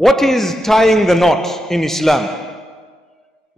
What is tying the knot in Islam?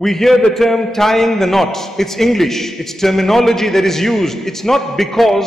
We hear the term tying the knot. It's English. It's terminology that is used. It's not because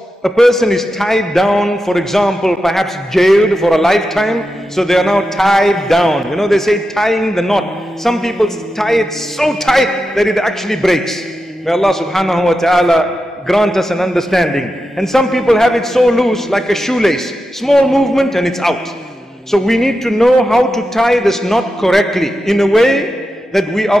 a person is tied down, for example, perhaps jailed for a lifetime, so they are now tied down. You know, they say tying the knot. Some people tie it so tight that it actually breaks. May Allah subhanahu wa ta'ala grant us an understanding. And some people have it so loose, like a shoelace. Small movement and it's out. So we need to know how to tie this knot correctly in a way that we are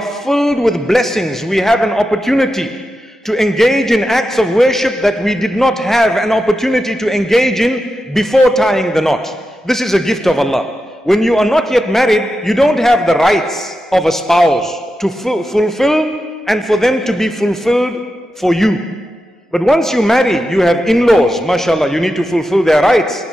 filled with blessings. We have an opportunity to engage in acts of worship that we did not have an opportunity to engage in before tying the knot. This is a gift of Allah. When you are not yet married, you don't have the rights of a spouse to fulfill and for them to be fulfilled for you. But once you marry, you have in-laws, mashallah, you need to fulfill their rights.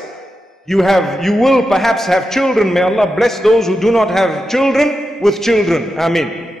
You have, you will perhaps have children. May Allah bless those who do not have children with children. Amen.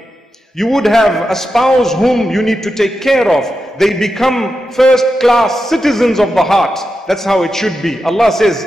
You would have a spouse whom you need to take care of. They become first class citizens of the heart. That's how it should be. Allah says,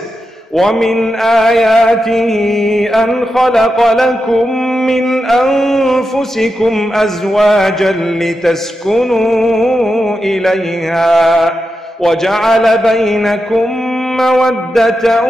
ومن آياته أن خلق لكم من أنفسكم أزواجا لتسكنوا إليها وجعل بينكم مودة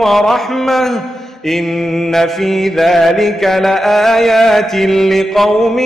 ورحمة إن في ذلك لآيات لقوم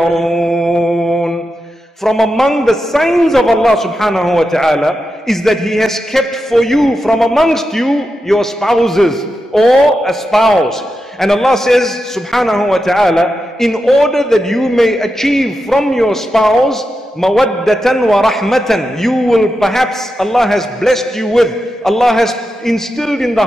يتفكرون From among the signs of Allah subhanahu wa ta'ala is that He has kept for you from amongst you your spouses or a spouse. And Allah says subhanahu wa ta'ala, in order that you may achieve from your spouse mawaddatan wa rahmatan. You will perhaps, Allah has blessed you with, Allah has instilled in the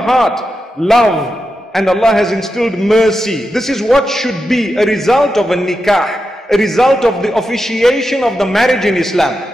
heart love and Allah has instilled mercy. This is what should be a result of a nikah, a result of the officiation of the marriage in Islam.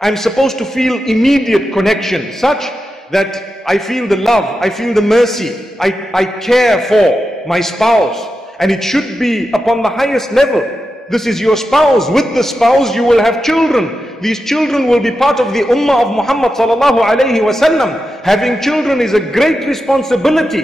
I'm supposed to feel immediate connection, such that I feel the love, I feel the mercy, I, I care for my spouse, and it should be upon the highest level. This is your spouse. With the spouse, you will have children. These children will be part of the ummah of Muhammad sallallahu alayhi wasallam. Having children is a great responsibility.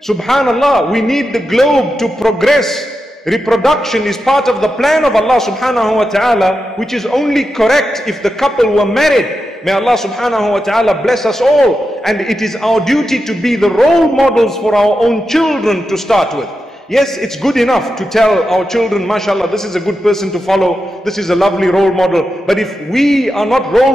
Subhanallah, we need the globe to progress. Reproduction is part of the plan of Allah subhanahu wa ta'ala, which is only correct if the couple were married. May Allah subhanahu wa ta'ala bless us all. And it is our duty to be the role models for our own children to start with. Yes, it's good enough to tell our children, mashallah, this is a good person to follow, this is a lovely role model. But if we are not role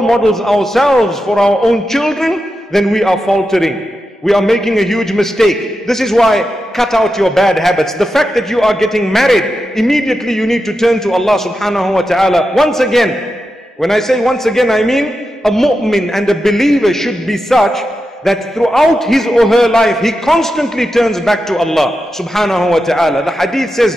models ourselves for our own children, then we are faltering. We are making a huge mistake. This is why cut out your bad habits. The fact that you are getting married, immediately you need to turn to Allah subhanahu wa ta'ala. Once again, when I say once again, I mean a mu'min and a believer should be such that throughout his or her life, he constantly turns back to Allah subhanahu wa ta'ala. The hadith says,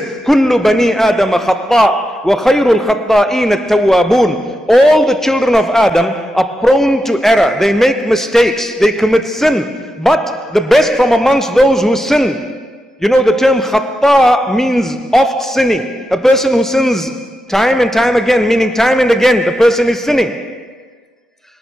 كُلُّ بَنِي آدَمَ خَطَّاء وَخَيْرُ الْخَطَّائِينَ التَّوَّابُونَ All the children of Adam are prone to error. They make mistakes. They commit sin. But the best from amongst those who sin, you know the term khatta means oft sinning. A person who sins time and time again, meaning time and again, the person is sinning.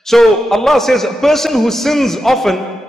So Allah says, a person who sins often,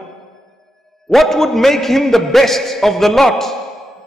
what would make him the best of the lot?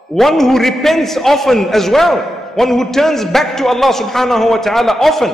One who repents often as well. One who turns back to Allah subhanahu wa ta'ala often.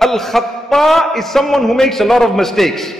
Al-Khatta is someone who makes a lot of mistakes.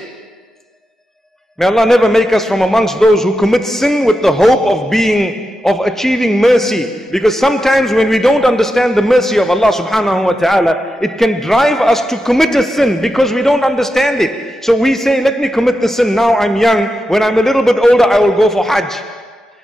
May Allah never make us from amongst those who commit sin with the hope of being of achieving mercy. Because sometimes when we don't understand the mercy of Allah subhanahu wa ta'ala, it can drive us to commit a sin because we don't understand it. So we say, let me commit the sin now I'm young. When I'm a little bit older, I will go for Hajj.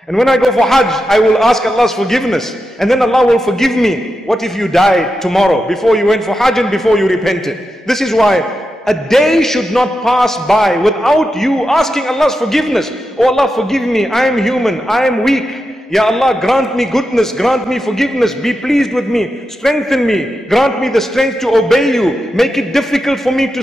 And when I go for Hajj, I will ask Allah's forgiveness. And then Allah will forgive me. What if you die tomorrow before you went for Hajj and before you repented? This is why a day should not pass by without you asking Allah's forgiveness. Oh Allah, forgive me. I am human. I am weak. Ya Allah, grant me goodness, grant me forgiveness, be pleased with me, strengthen me, grant me the strength to obey you, make it difficult for me to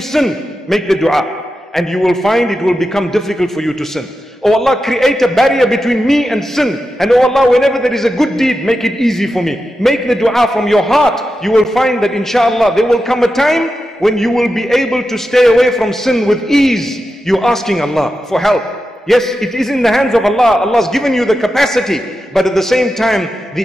sin. Make the dua. And you will find it will become difficult for you to sin. Oh Allah, create a barrier between me and sin. And oh Allah, whenever there is a good deed, make it easy for me. Make the dua from your heart. You will find that inshallah, there will come a time when you will be able to stay away from sin with ease. You're asking Allah for help. Yes, it is in the hands of Allah. Allah's given you the capacity. But at the same time, the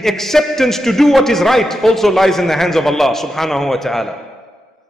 acceptance to do what is right also lies in the hands of Allah subhanahu wa ta'ala.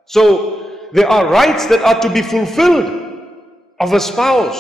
So there are rights that are to be fulfilled of a spouse.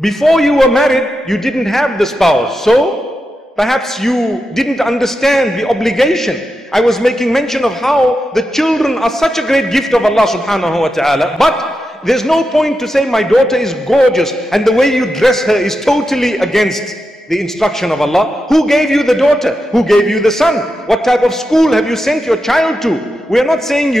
Before you were married, you didn't have the spouse. So perhaps you didn't understand the obligation. I was making mention of how the children are such a great gift of Allah subhanahu wa ta'ala. But there's no point to say my daughter is gorgeous and the way you dress her is totally against the instruction of Allah. Who gave you the daughter? Who gave you the son? What type of school have you sent your child to? We are not saying you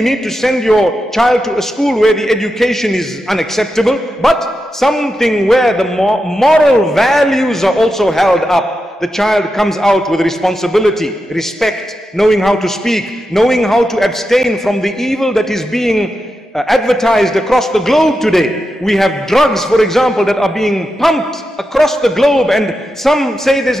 need to send your child to a school where the education is unacceptable, but something where the moral values are also held up. The child comes out with responsibility, respect, knowing how to speak, knowing how to abstain from the evil that is being uh, advertised across the globe today. We have drugs, for example, that are being pumped across the globe and some say there's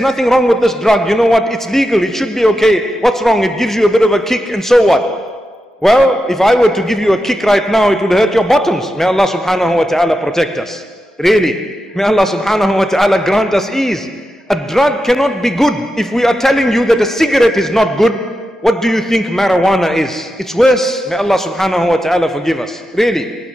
nothing wrong with this drug. You know what? It's legal. It should be okay. What's wrong? It gives you a bit of a kick and so what? Well, if I were to give you a kick right now, it would hurt your bottoms. May Allah subhanahu wa ta'ala protect us. Really. May Allah subhanahu wa ta'ala grant us ease. A drug cannot be good if we are telling you that a cigarette is not good what do you think marijuana is? It's worse. May Allah subhanahu wa ta'ala forgive us. Really.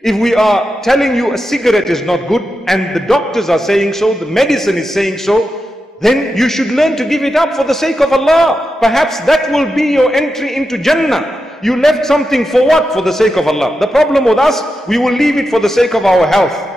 If we are telling you a cigarette is not good and the doctors are saying so, the medicine is saying so, then you should learn to give it up for the sake of Allah. Perhaps that will be your entry into Jannah. You left something for what? For the sake of Allah. The problem with us, we will leave it for the sake of our health.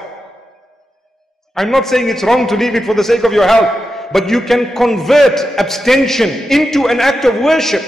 I'm not saying it's wrong to leave it for the sake of your health. But you can convert abstention into an act of worship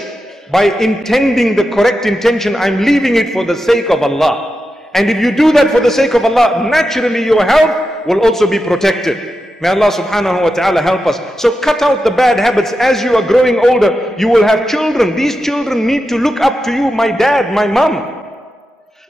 by intending the correct intention. I'm leaving it for the sake of Allah. And if you do that for the sake of Allah, naturally your health will also be protected. May Allah subhanahu wa ta'ala help us. So cut out the bad habits. As you are growing older, you will have children. These children need to look up to you, my dad, my mom.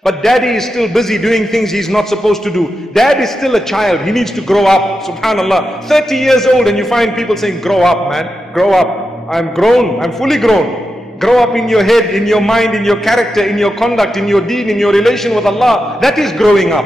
But daddy is still busy doing things he's not supposed to do. Dad is still a child. He needs to grow up. Subhanallah. 30 years old and you find people saying, grow up, man. Grow up. I'm grown. I'm fully grown. Grow up in your head, in your mind, in your character, in your conduct, in your deed, in your relation with Allah. That is growing up.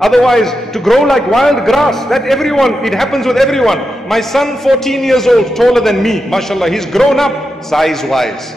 Otherwise, to grow like wild grass, that everyone, it happens with everyone. My son, 14 years old, taller than me, mashallah, he's grown up size-wise.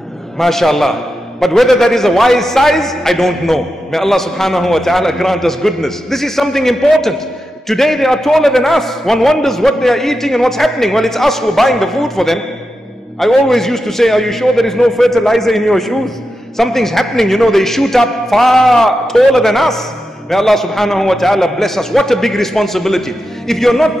Mashallah. But whether that is a wise size, I don't know. May Allah subhanahu wa ta'ala grant us goodness. This is something important. Today they are taller than us. One wonders what they are eating and what's happening. Well, it's us who are buying the food for them. I always used to say, are you sure there is no fertilizer in your shoes? Something's happening, you know, they shoot up far taller than us. May Allah subhanahu wa ta'ala bless us. What a big responsibility. If you're not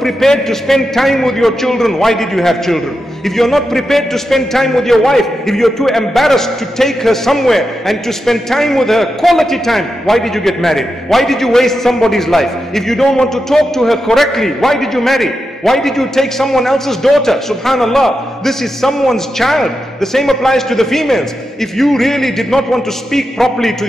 prepared to spend time with your children, why did you have children? If you're not prepared to spend time with your wife, if you're too embarrassed to take her somewhere and to spend time with her, quality time, why did you get married? Why did you waste somebody's life? If you don't want to talk to her correctly, why did you marry? Why did you take someone else's daughter? Subhanallah. This is someone's child. The same applies to the females. If you really did not want to speak properly to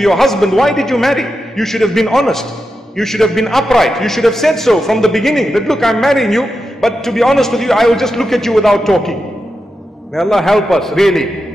your husband, why did you marry? You should have been honest. You should have been upright. You should have said so from the beginning that look, I'm marrying you, but to be honest with you, I will just look at you without talking. May Allah help us, really.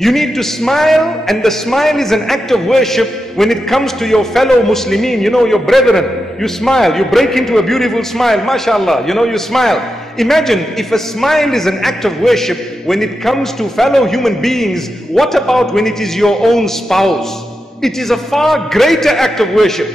You need to smile and the smile is an act of worship when it comes to your fellow Muslimin, you know, your brethren. You smile, you break into a beautiful smile, mashallah, you know, you smile. Imagine if a smile is an act of worship when it comes to fellow human beings, what about when it is your own spouse? It is a far greater act of worship.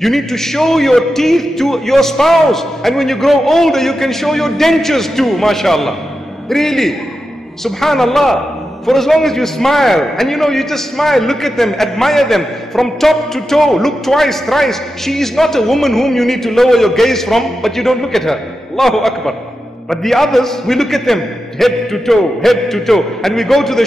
You need to show your teeth to your spouse. And when you grow older, you can show your dentures too, mashallah. Really. Subhanallah. For as long as you smile, and you know, you just smile, look at them, admire them from top to toe, look twice, thrice. She is not a woman whom you need to lower your gaze from, but you don't look at her. Allahu Akbar. But the others, we look at them head to toe, head to toe. And we go to the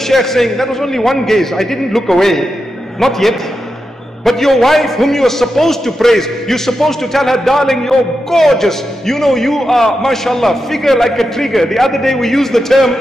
sheikh saying, that was only one gaze. I didn't look away. Not yet. But your wife, whom you are supposed to praise, you're supposed to tell her, darling, you're gorgeous. You know, you are, mashallah, figure like a trigger. The other day we used the term,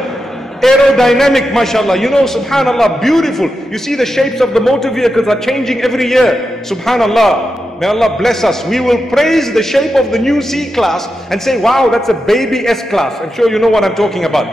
aerodynamic mashallah. You know subhanallah beautiful. You see the shapes of the motor vehicles are changing every year. Subhanallah. May Allah bless us. We will praise the shape of the new C class and say wow that's a baby S class. I'm sure you know what I'm talking about.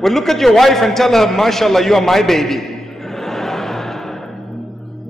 Well look at your wife and tell her mashallah you are my baby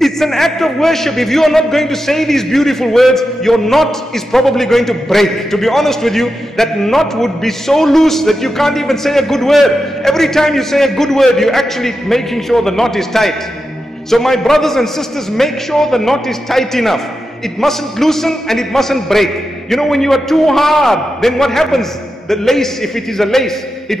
It's an act of worship. If you are not going to say these beautiful words, your knot is probably going to break. To be honest with you, that knot would be so loose that you can't even say a good word. Every time you say a good word, you're actually making sure the knot is tight. So my brothers and sisters, make sure the knot is tight enough. It mustn't loosen and it mustn't break. You know, when you are too hard, then what happens? The lace, if it is a lace, it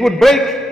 would break.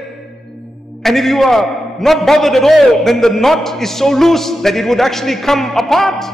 And if you are not bothered at all, then the knot is so loose that it would actually come apart.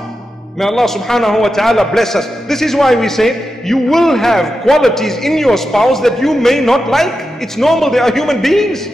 May Allah subhanahu wa ta'ala bless us. This is why we say you will have qualities in your spouse that you may not like. It's normal, they are human beings.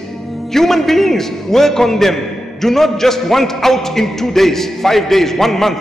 Human beings, work on them. Do not just want out in two days, five days, one month.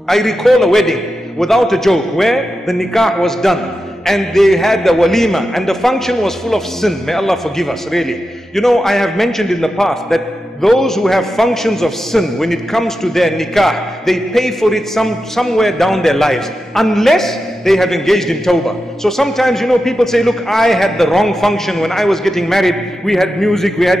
I recall a wedding without a joke where the nikah was done and they had the walima and the function was full of sin. May Allah forgive us, really. You know, I have mentioned in the past that those who have functions of sin, when it comes to their nikah, they pay for it some, somewhere down their lives, unless they have engaged in tawbah. So sometimes, you know, people say, look, I had the wrong function when I was getting married. We had music, we had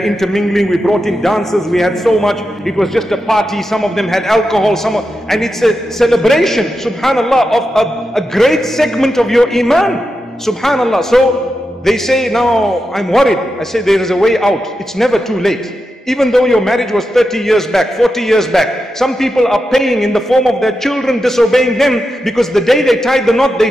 intermingling, we brought in dancers, we had so much. It was just a party. Some of them had alcohol, some of, and it's a celebration, subhanallah, of a, a great segment of your iman. Subhanallah. So they say, now I'm worried. I say, there is a way out. It's never too late. Even though your marriage was 30 years back, 40 years back, some people are paying in the form of their children disobeying them because the day they tied the knot, they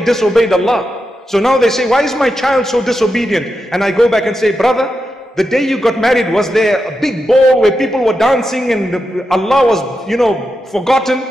disobeyed Allah. So now they say, why is my child so disobedient? And I go back and say, brother, the day you got married, was there a big ball where people were dancing and Allah was, you know, forgotten?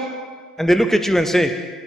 And they look at you and say,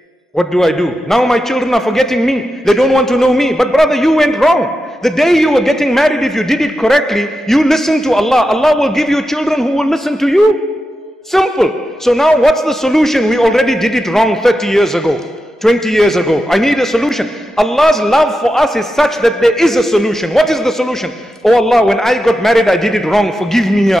what do I do? Now my children are forgetting me. They don't want to know me. But brother, you went wrong. The day you were getting married, if you did it correctly, you listen to Allah. Allah will give you children who will listen to you. Simple. So now what's the solution? We already did it wrong 30 years ago. 20 years ago. I need a solution. Allah's love for us is such that there is a solution. What is the solution? Oh Allah, when I got married, I did it wrong. Forgive me, Ya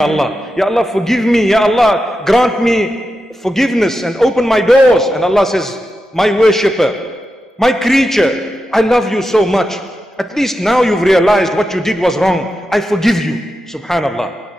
Allah. Ya Allah, forgive me. Ya Allah, grant me forgiveness and open my doors. And Allah says, my worshipper, my creature, I love you so much. At least now you've realized what you did was wrong. I forgive you. Subhanallah.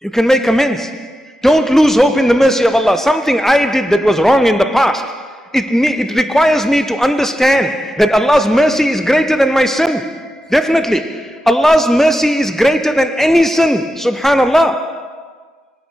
You can make amends. Don't lose hope in the mercy of Allah. Something I did that was wrong in the past. It, it requires me to understand that Allah's mercy is greater than my sin. Definitely. Allah's mercy is greater than any sin. Subhanallah.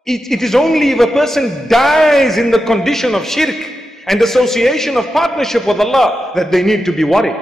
It, it is only if a person dies in the condition of shirk and association of partnership with Allah that they need to be worried.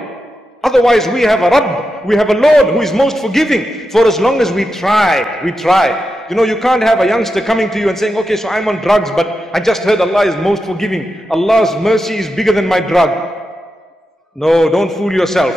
Otherwise we have a Rabb, we have a Lord who is most forgiving for as long as we try, we try. You know, you can't have a youngster coming to you and saying, okay, so I'm on drugs, but I just heard Allah is most forgiving. Allah's mercy is bigger than my drug. No, don't fool yourself.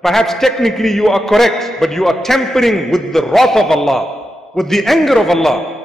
Perhaps technically you are correct, but you are tampering with the wrath of Allah, with the anger of Allah.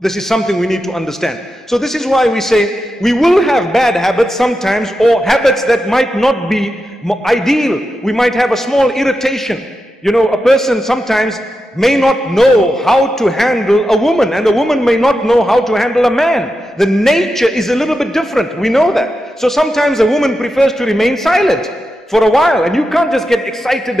This is something we need to understand. So this is why we say we will have bad habits sometimes or habits that might not be ideal. We might have a small irritation. You know, a person sometimes may not know how to handle a woman and a woman may not know how to handle a man. The nature is a little bit different. We know that. So sometimes a woman prefers to remain silent for a while and you can't just get excited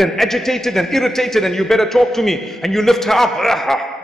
and agitated and irritated and you better talk to me and you lift her up.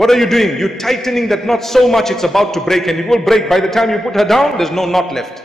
What are you doing? You're tightening that knot so much it's about to break and it will break. By the time you put her down, there's no knot left.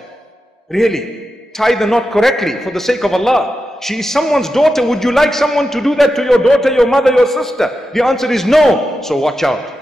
Really? Tie the knot correctly for the sake of Allah. She is someone's daughter. Would you like someone to do that to your daughter, your mother, your sister? The answer is no. So watch out.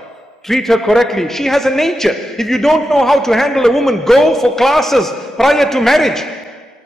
Treat her correctly. She has a nature. If you don't know how to handle a woman, go for classes prior to marriage.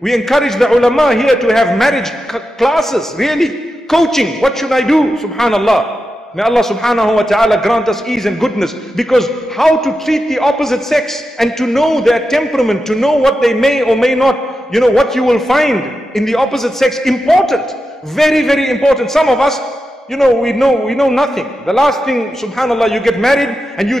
We encourage the ulama here to have marriage classes, really. Coaching. What should I do? Subhanallah. May Allah subhanahu wa ta'ala grant us ease and goodness. Because how to treat the opposite sex and to know their temperament, to know what they may or may not, you know, what you will find in the opposite sex, important. Very, very important. Some of us, you know, we know, we know nothing. The last thing, subhanallah, you get married and you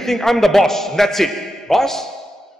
think I'm the boss. That's it. Boss?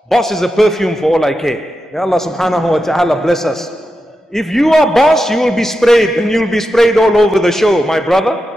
Boss is a perfume for all I care. May Allah subhanahu wa ta'ala bless us. If you are boss, you will be sprayed and you will be sprayed all over the show, my brother.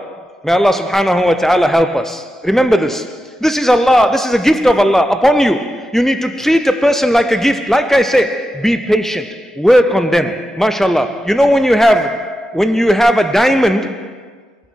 May Allah subhanahu wa ta'ala help us. Remember this. This is Allah. This is a gift of Allah upon you. You need to treat a person like a gift. Like I say, be patient. Work on them. MashaAllah. You know when you have, when you have a diamond,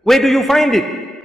where do you find it?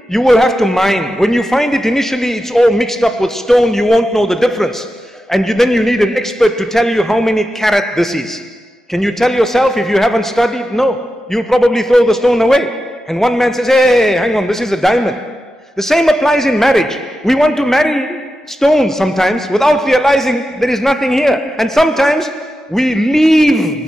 you will have to mine. When you find it initially, it's all mixed up with stone, you won't know the difference. And you, then you need an expert to tell you how many carat this is. Can you tell yourself if you haven't studied? No. You'll probably throw the stone away. And one man says, hey, hang on, this is a diamond. The same applies in marriage. We want to marry stones sometimes without realizing there is nothing here. And sometimes we leave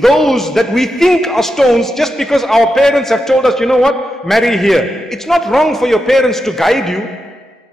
those that we think are stones just because our parents have told us, you know what, marry here. It's not wrong for your parents to guide you.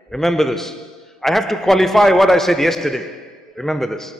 Remember this. I have to qualify what I said yesterday. Remember this.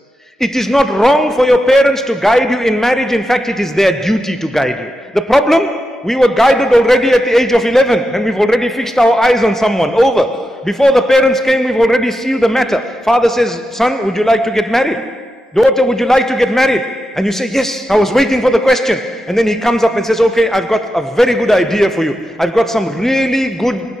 It is not wrong for your parents to guide you in marriage. In fact, it is their duty to guide you. The problem, we were guided already at the age of 11 and we've already fixed our eyes on someone. Over. Before the parents came, we've already sealed the matter. Father says, son, would you like to get married? Daughter, would you like to get married? And you say, yes, I was waiting for the question. And then he comes up and says, okay, I've got a very good idea for you. I've got some really good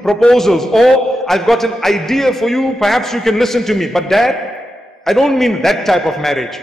proposals. Or I've got an idea for you. Perhaps you can listen to me. But dad, I don't mean that type of marriage.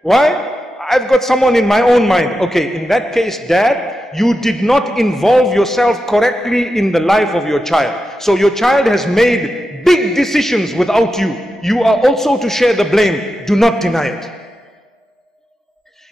Why? I've got someone in my own mind. Okay, in that case, dad, you did not involve yourself correctly in the life of your child. So your child has made big decisions without you you are also to share the blame. Do not deny it.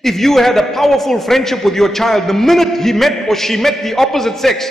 If you had a powerful friendship with your child, the minute he met or she met the opposite sex,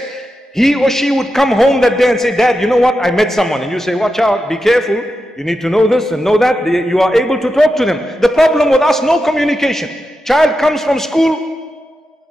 he or she would come home that day and say, Dad, you know what? I met someone. And you say, Watch out, be careful. You need to know this and know that. You are able to talk to them. The problem with us, no communication. Child comes from school.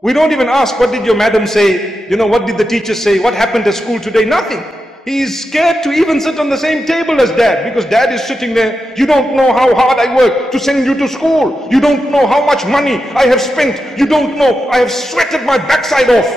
We don't even ask, What did your madam say? You know, what did the teacher say? What happened at school today? Nothing. He is scared to even sit on the same table as dad because dad is sitting there. You don't know how hard I work to send you to school. You don't know how much money I have spent. You don't know I have sweated my backside off.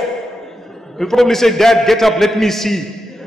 He'll probably say, Dad, get up, let me see.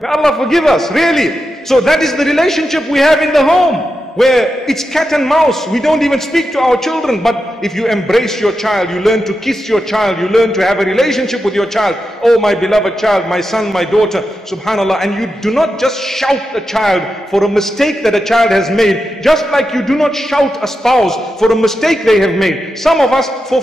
May Allah forgive us, really. So that is the relationship we have in the home where it's cat and mouse. We don't even speak to our children. But if you embrace your child, you learn to kiss your child, you learn to have a relationship with your child. Oh, my beloved child, my son, my daughter, subhanAllah. And you do not just shout a child for a mistake that a child has made, just like you do not shout a spouse for a mistake they have made. Some of us, for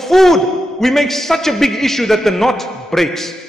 food, we make such a big issue that the knot breaks.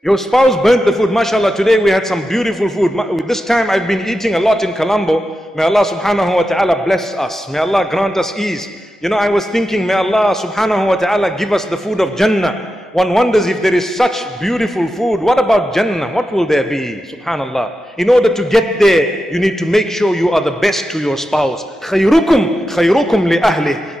Your spouse burnt the food. MashaAllah, today we had some beautiful food. This time I've been eating a lot in Colombo. May Allah subhanahu wa ta'ala bless us. May Allah grant us ease. You know, I was thinking, may Allah subhanahu wa ta'ala give us the food of Jannah. One wonders if there is such beautiful food. What about Jannah? What will there be? Subhanallah. In order to get there, you need to make sure you are the best to your spouse. خَيْرُكُمْ خَيْرُكُمْ لِأَهْلِهِ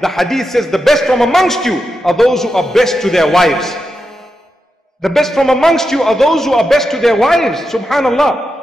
The hadith says the best from amongst you are those who are best to their wives. The best from amongst you are those who are best to their wives, subhanallah.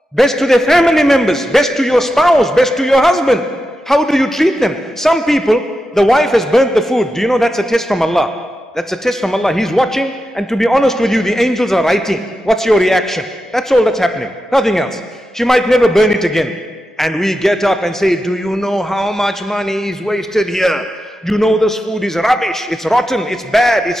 Best to their family members, best to your spouse, best to your husband. How do you treat them? Some people, the wife has burnt the food. Do you know that's a test from Allah? That's a test from Allah. He's watching, and to be honest with you, the angels are writing. What's your reaction? That's all that's happening. Nothing else. She might never burn it again. And we get up and say, Do you know how much money is wasted here? You know this food is rubbish? It's rotten, it's bad, it's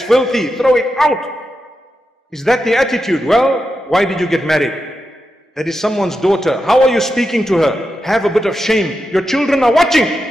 filthy. Throw it out. Is that the attitude? Well, why did you get married? That is someone's daughter. How are you speaking to her? Have a bit of shame. Your children are watching.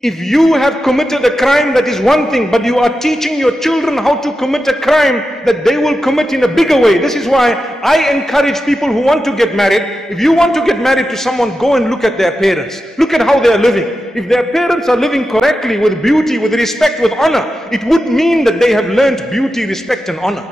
If you have committed a crime, that is one thing, but you are teaching your children how to commit a crime that they will commit in a bigger way. This is why I encourage people who want to get married. If you want to get married to someone, go and look at their parents. Look at how they are living. If their parents are living correctly, with beauty, with respect, with honor, it would mean that they have learned beauty, respect and honor.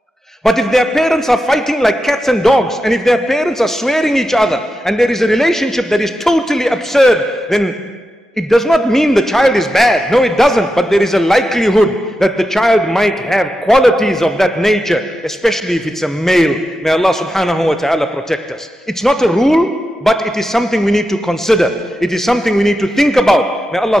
But if their parents are fighting like cats and dogs, and if their parents are swearing each other, and there is a relationship that is totally absurd, then it does not mean the child is bad. No, it doesn't. But there is a likelihood that the child might have qualities of that nature, especially if it's a male. May Allah subhanahu wa ta'ala protect us. It's not a rule, but it is something we need to consider. It is something we need to think about. May Allah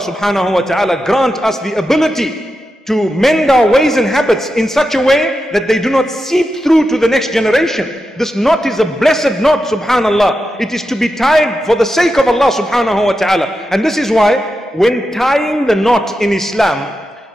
subhanahu wa ta'ala grant us the ability to mend our ways and habits in such a way that they do not seep through to the next generation. This knot is a blessed knot, subhanallah. It is to be tied for the sake of Allah subhanahu wa ta'ala. And this is why when tying the knot in Islam,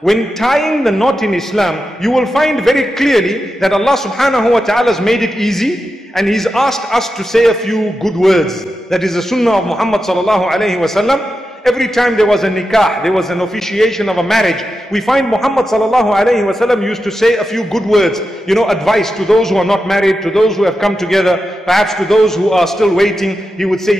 when tying the knot in Islam, you will find very clearly that Allah subhanahu wa ta'ala has made it easy and He's asked us to say a few good words. That is the sunnah of Muhammad sallallahu alayhi wa sallam. Every time there was a nikah, there was an officiation of a marriage, we find Muhammad sallallahu alayhi wasallam used to say a few good words, you know, advice to those who are not married, to those who have come together, perhaps to those who are still waiting. He would say,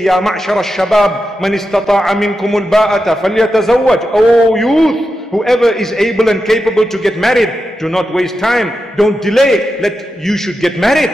Ya ma'shara shabab, man istata'a minkum al-ba'ata falyatazawwaj. Oh youth, whoever is able and capable to get married, do not waste time, don't delay, let you should get married.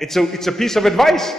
It's a, it's a piece of advice.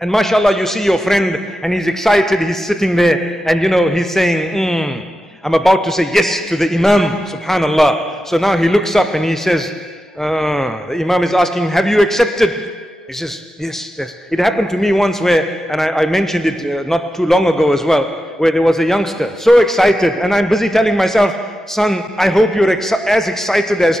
And mashallah, you see your friend and he's excited, he's sitting there and you know, he's saying, mm, I'm about to say yes to the Imam, subhanallah. So now he looks up and he says, uh, the Imam is asking, have you accepted? He says, yes, yes. It happened to me once where, and I, I mentioned it uh, not too long ago as well, where there was a youngster, so excited, and I'm busy telling myself, son, I hope you're ex as excited as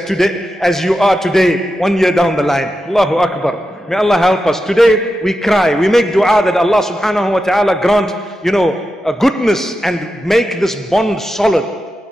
today, as you are today, one year down the line. Allahu Akbar. May Allah help us. Today we cry, we make dua that Allah subhanahu wa ta'ala grant, you know, a goodness and make this bond solid.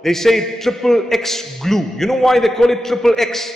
They say triple X glue. You know why they call it triple X?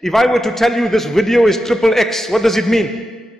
If I were to tell you this video is triple X, what does it mean?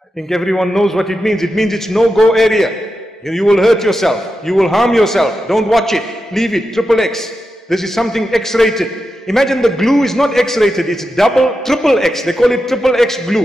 I think everyone knows what it means. It means it's no-go area. You will hurt yourself. You will harm yourself. Don't watch it. Leave it. Triple X. This is something X-rated. Imagine the glue is not X-rated, it's double, triple X. They call it triple X glue.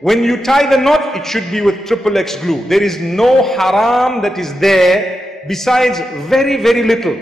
When you tie the knot, it should be with triple X glue. There is no haram that is there besides very, very little.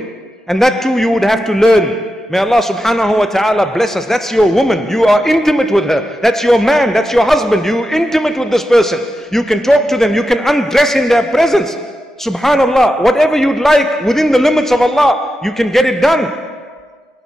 And that too you would have to learn. May Allah subhanahu wa ta'ala bless us. That's your woman. You are intimate with her. That's your man. That's your husband. You intimate with this person. You can talk to them. You can undress in their presence. Subhanallah. Whatever you'd like within the limits of Allah, you can get it done.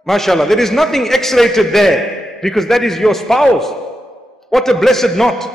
MashaAllah, there is nothing X-rated there because that is your spouse. What a blessed knot.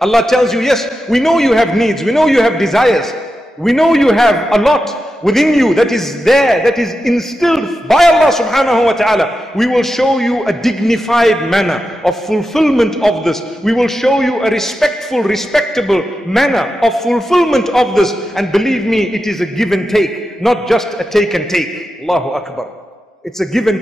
Allah tells you, yes, we know you have needs, we know you have desires, we know you have a lot within you that is there, that is instilled by Allah subhanahu wa ta'ala. We will show you a dignified manner of fulfillment of this. We will show you a respectful, respectable manner of fulfillment of this. And believe me, it is a give and take, not just a take and take. Allahu Akbar. It's a give and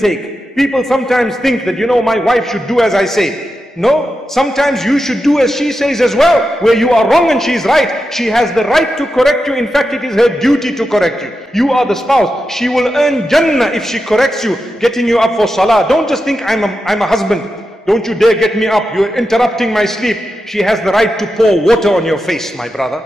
take. People sometimes think that, you know, my wife should do as I say. No, sometimes you should do as she says as well. Where you are wrong and she is right. She has the right to correct you. In fact, it is her duty to correct you. You are the spouse. She will earn Jannah if she corrects you, getting you up for salah. Don't just think I'm a, I'm a husband. Don't you dare get me up. You're interrupting my sleep. She has the right to pour water on your face, my brother.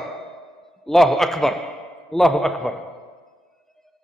Allahu Akbar. Allahu Akbar.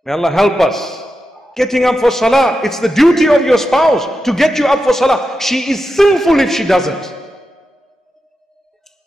May Allah help us getting up for salah. It's the duty of your spouse to get you up for salah. She is sinful if she doesn't.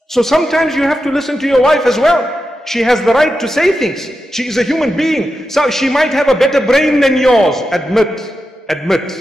So sometimes you have to listen to your wife as well. She has the right to say things. She is a human being. So she might have a better brain than yours. Admit. Admit.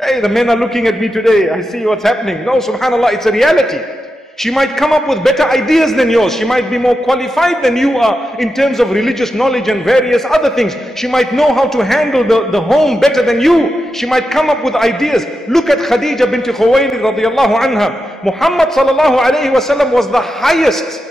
Hey, the men are looking at me today. I see what's happening. No, subhanAllah, it's a reality. She might come up with better ideas than yours. She might be more qualified than you are in terms of religious knowledge and various other things. She might know how to handle the, the home better than you. She might come up with ideas. Look at Khadija bint Khuwaylid radiallahu anha. Muhammad sallallahu alayhi wasallam was the highest.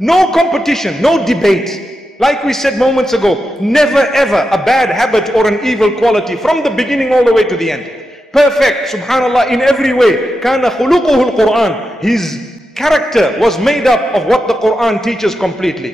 No competition, no debate. Like we said moments ago, never ever a bad habit or an evil quality from the beginning all the way to the end. Perfect, subhanallah, in every way. كان خلقه القرآن. His character was made up of what the Quran teaches completely.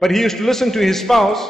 But he used to listen to his spouse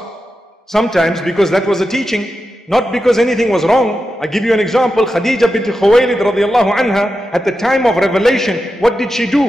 sometimes because that was a teaching, not because anything was wrong. I give you an example. Khadija bint Khuwaylid radiallahu anha, at the time of revelation, what did she do?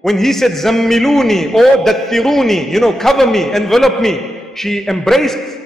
When he said, Zammiluni or Dathiruni, you know, cover me, envelop me, she embraced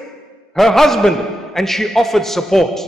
her husband and she offered support.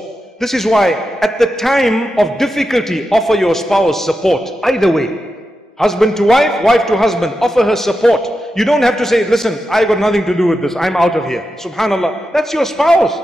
This is why at the time of difficulty, offer your spouse support. Either way. Husband to wife, wife to husband, offer her support. You don't have to say, listen, I got nothing to do with this. I'm out of here. Subhanallah. That's your spouse.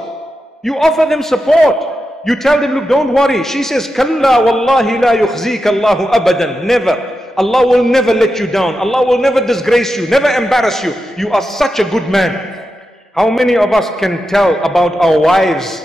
You offer them support. You tell them, look, don't worry. She says, Kalla wallahi la Allahu abadan. Never. Allah will never let you down. Allah will never disgrace you, never embarrass you. You are such a good man. How many of us can tell about our wives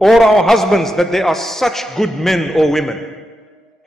or our husbands that they are such good men or women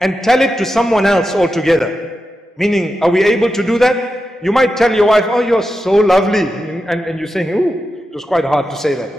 and tell it to someone else altogether. Meaning, are we able to do that? You might tell your wife, oh, you're so lovely. And, and you're saying, ooh, it was quite hard to say that.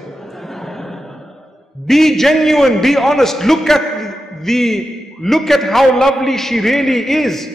be genuine, be honest. Look at the, look at how lovely she really is.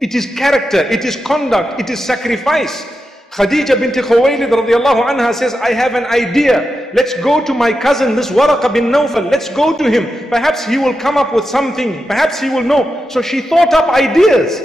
It is character, it is conduct, it is sacrifice. Khadija bint Khuwaylid radiallahu anha says, I have an idea. Let's go to my cousin, this Waraqa bin Nawfal. Let's go to him. Perhaps he will come up with something. Perhaps he will know. So she thought up ideas.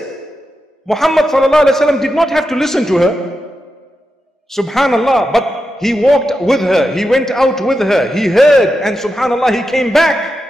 Muhammad did not have to listen to her. Subhanallah. But he walked with her. He went out with her. He heard. And subhanallah, he came back.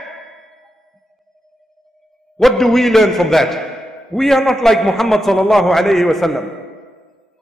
What do we learn from that? We are not like Muhammad sallallahu alayhi wasallam.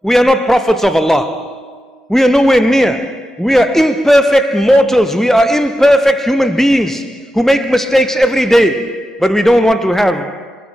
We are not prophets of Allah. We are nowhere near. We are imperfect mortals. We are imperfect human beings who make mistakes every day. But we don't want to have,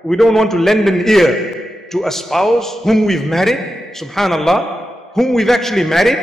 we don't want to lend an ear to a spouse whom we've married, subhanallah, whom we've actually married.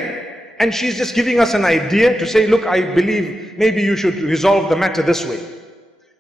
And she's just giving us an idea to say, look, I believe maybe you should resolve the matter this way.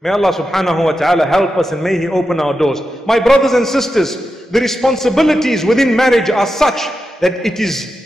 May Allah subhanahu wa ta'ala help us and may He open our doors. My brothers and sisters, the responsibilities within marriage are such that it is,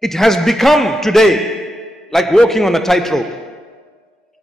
it has become today like walking on a tightrope.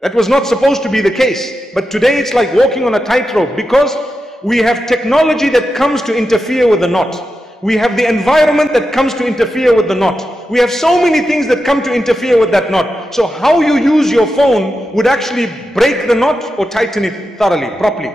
That was not supposed to be the case. But today it's like walking on a tightrope because we have technology that comes to interfere with the knot. We have the environment that comes to interfere with the knot. We have so many things that come to interfere with that knot. So how you use your phone would actually break the knot or tighten it thoroughly, properly.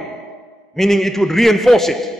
Meaning it would reinforce it.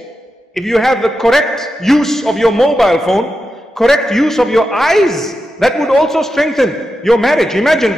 If you have the correct use of your mobile phone, correct use of your eyes, that would also strengthen your marriage. Imagine,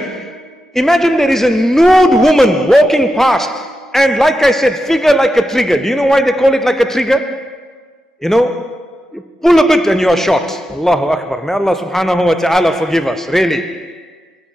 imagine there is a nude woman walking past and like I said, figure like a trigger. Do you know why they call it like a trigger? You know, you pull a bit and you are shot. Allahu Akbar. May Allah subhanahu wa ta'ala forgive us. Really.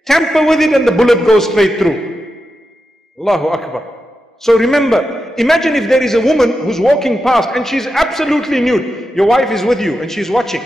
Tamper with it and the bullet goes straight through. Allahu Akbar. So remember, imagine if there is a woman who's walking past and she's absolutely nude. Your wife is with you and she's watching.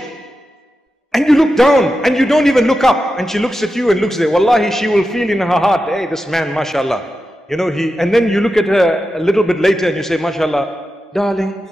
And you look down and you don't even look up and she looks at you and looks there. Wallahi, she will feel in her heart, hey, this man, mashallah. You know, he, and then you look at her a little bit later and you say, mashallah, darling,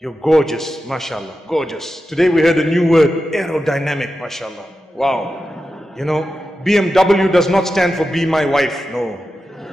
you're gorgeous, mashallah, gorgeous. Today we heard a new word, aerodynamic, mashallah. Wow. You know, BMW does not stand for be my wife, no.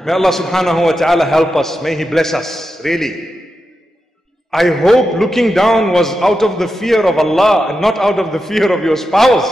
May Allah subhanahu wa ta'ala help us. May He bless us, really. I hope looking down was out of the fear of Allah and not out of the fear of your spouse.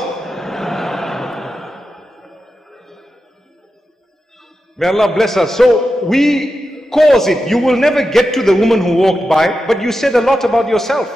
May Allah bless us. So we cause it. You will never get to the woman who walked by, but you said a lot about yourself.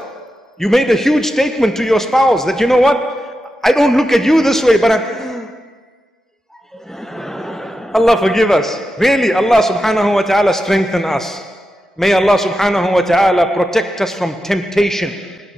You made a huge statement to your spouse that, you know what? I don't look at you this way, but I. Allah forgive us. Really, Allah subhanahu wa ta'ala strengthen us. May Allah subhanahu wa ta'ala protect us from temptation.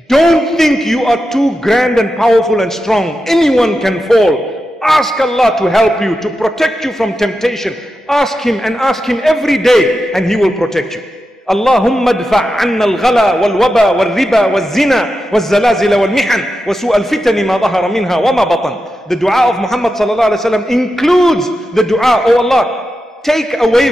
Don't think you are too grand and powerful and strong. Anyone can fall. Ask Allah to help you, to protect you from temptation. Ask him and ask him every day and he will protect you. اللهم ادفع عنا الغلا والوبا والربا والزنا والزلازل والمحن وسوء الفتن ما ظهر منها وما بطن. The dua of Muhammad sallallahu alaihi wasallam includes the dua, oh Allah, take away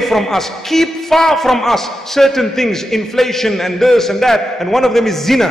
from us, keep far from us certain things, inflation and this and that, and one of them is zina.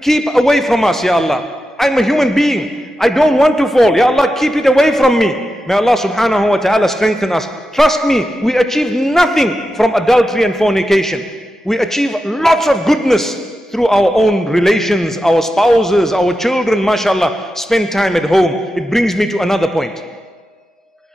Keep away from us, Ya Allah. I'm a human being. I don't want to fall. Ya Allah, keep it away from me. May Allah subhanahu wa ta'ala strengthen us. Trust me, we achieve nothing from adultery and fornication. We achieve lots of goodness through our own relations, our spouses, our children, mashallah. Spend time at home. It brings me to another point.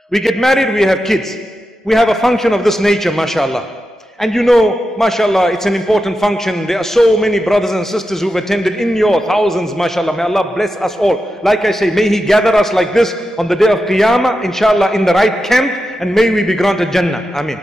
We get married, we have kids. We have a function of this nature, mashallah. And you know, mashallah, it's an important function. There are so many brothers and sisters who've attended in your thousands, mashallah. May Allah bless us all. Like I say, may He gather us like this on the day of Qiyamah, inshallah, in the right camp, and may we be granted Jannah. Ameen.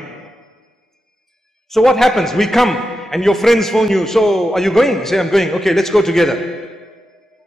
So what happens? We come, and your friends phone you. So, are you going? Say, I'm going. Okay, let's go together.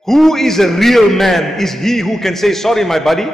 Who is a real man? Is he who can say, sorry, my buddy,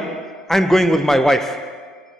I'm going with my wife.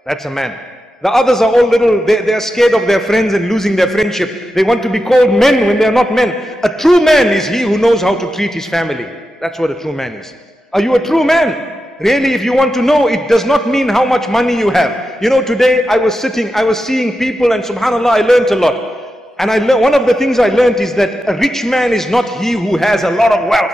That's a man. The others are all little, they, they are scared of their friends and losing their friendship. They want to be called men when they are not men. A true man is he who knows how to treat his family. That's what a true man is. Are you a true man? Really, if you want to know, it does not mean how much money you have. You know, today I was sitting, I was seeing people and subhanAllah, I learned a lot. And I learned, one of the things I learned is that a rich man is not he who has a lot of wealth.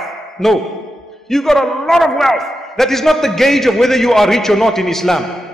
No. You got a lot of wealth. That is not the gauge of whether you are rich or not in Islam.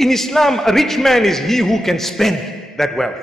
In Islam, a rich man is he who can spend that wealth.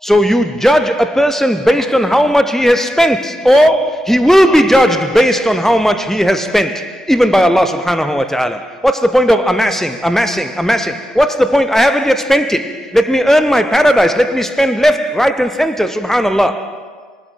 So you judge a person based on how much he has spent, or he will be judged based on how much he has spent, even by Allah subhanahu wa ta'ala. What's the point of amassing, amassing, amassing? What's the point? I haven't yet spent it. Let me earn my paradise. Let me spend left, right and center, subhanallah.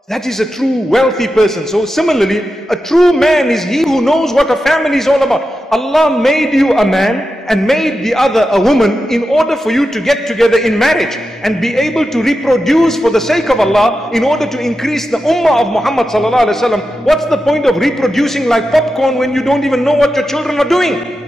That is a true wealthy person. So similarly, a true man is he who knows what a family is all about. Allah made you a man and made the other a woman in order for you to get together in marriage and be able to reproduce for the sake of Allah in order to increase the ummah of Muhammad sallallahu alaihi wasallam. What's the point of reproducing like popcorn when you don't even know what your children are doing?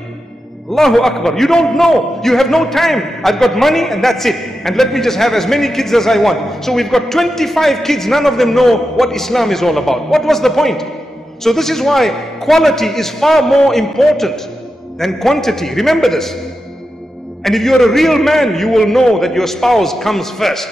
Allahu Akbar. You don't know. You have no time. I've got money and that's it. And let me just have as many kids as I want. So we've got 25 kids. None of them know what Islam is all about. What was the point? So this is why quality is far more important than quantity. Remember this. And if you're a real man, you will know that your spouse comes first.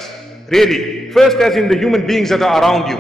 Really. First as in the human beings that are around you.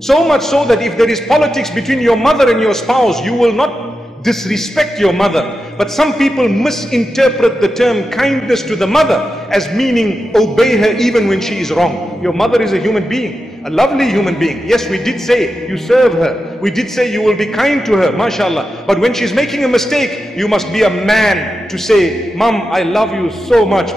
So much so that if there is politics between your mother and your spouse, you will not disrespect your mother. But some people misinterpret the term kindness to the mother as meaning obey her even when she is wrong. Your mother is a human being, a lovely human being. Yes, we did say you serve her. We did say you will be kind to her, mashallah. But when she's making a mistake, you must be a man to say, Mom, I love you so much.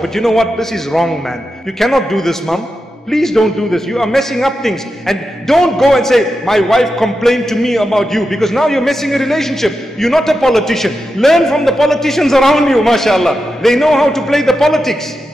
But you know what? This is wrong, man. You cannot do this, Mom. Please don't do this. You are messing up things. And don't go and say, my wife complained to me about you. Because now you're messing a relationship. You're not a politician. Learn from the politicians around you, mashallah. They know how to play the politics.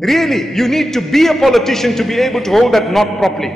Really, you need to be a politician to be able to hold that knot properly.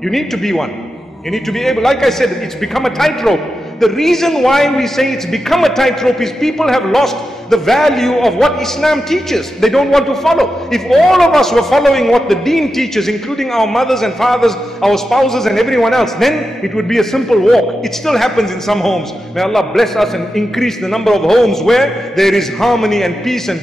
You need to be one. You need to be able, like I said, it's become a tightrope. The reason why we say it's become a tightrope is people have lost the value of what Islam teaches. They don't want to follow. If all of us were following what the deen teaches, including our mothers and fathers, our spouses and everyone else, then it would be a simple walk. It still happens in some homes. May Allah bless us and increase the number of homes where there is harmony and peace and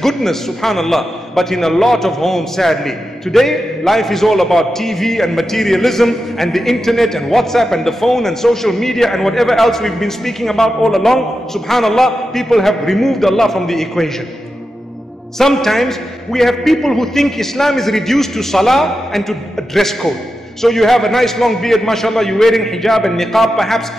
goodness, subhanallah. But in a lot of homes, sadly, Today, life is all about TV and materialism and the internet and WhatsApp and the phone and social media and whatever else we've been speaking about all along. Subhanallah, people have removed Allah from the equation. Sometimes we have people who think Islam is reduced to salah and to dress code. So you have a nice long beard, mashallah, you're wearing hijab and niqab perhaps,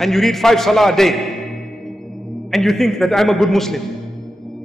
and you read five salah a day. And you think that I'm a good Muslim.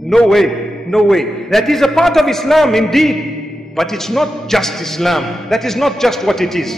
No way, no way. That is a part of Islam indeed. But it's not just Islam. That is not just what it is.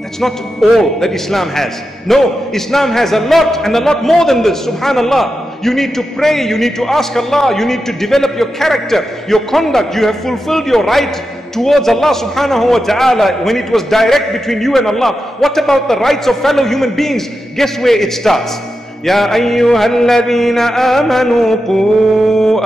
That's not all that Islam has. No, Islam has a lot and a lot more than this. Subhanallah. You need to pray, you need to ask Allah, you need to develop your character, your conduct. You have fulfilled your right towards Allah subhanahu wa ta'ala when it was direct between you and Allah. What about the rights of fellow human beings? Guess where it starts? يا أيها الذين آمنوا قوا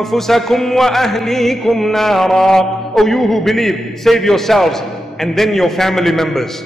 أنفسكم وأهليكم نارا Oh you who believe, save yourselves and then your family members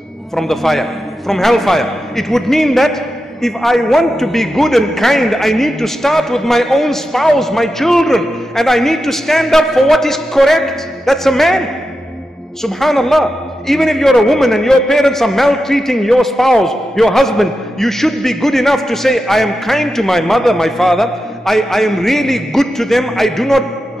from the fire, from hellfire. It would mean that if I want to be good and kind, I need to start with my own spouse, my children, and I need to stand up for what is correct. That's a man. Subhanallah. Even if you're a woman and your parents are maltreating your spouse, your husband, you should be good enough to say, I am kind to my mother, my father. I, I am really good to them. I do not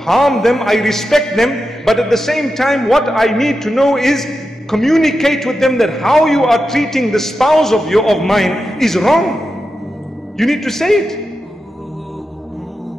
harm them. I respect them. But at the same time, what I need to know is communicate with them that how you are treating the spouse of your of mine is wrong. You need to say it.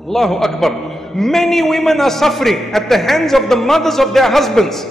Allahu Akbar. Many women are suffering at the hands of the mothers of their husbands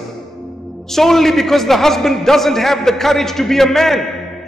solely because the husband doesn't have the courage to be a man.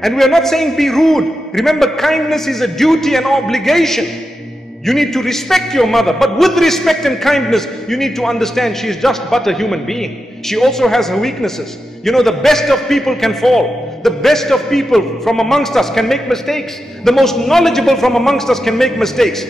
And we are not saying be rude. Remember, kindness is a duty and obligation. You need to respect your mother, but with respect and kindness, you need to understand she is just but a human being. She also has her weaknesses. You know, the best of people can fall. The best of people from amongst us can make mistakes. The most knowledgeable from amongst us can make mistakes.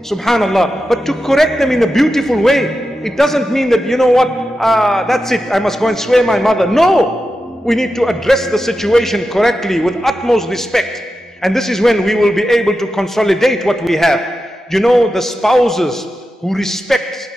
Subhanallah. But to correct them in a beautiful way, it doesn't mean that, you know what, uh, that's it, I must go and swear my mother. No! We need to address the situation correctly with utmost respect. And this is when we will be able to consolidate what we have. You know, the spouses who respect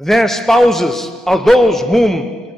their spouses are those whom,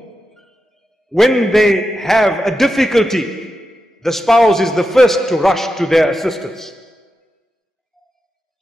when they have a difficulty, the spouse is the first to rush to their assistance.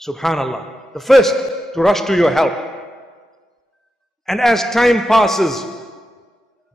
Subhanallah. The first to rush to your help. And as time passes,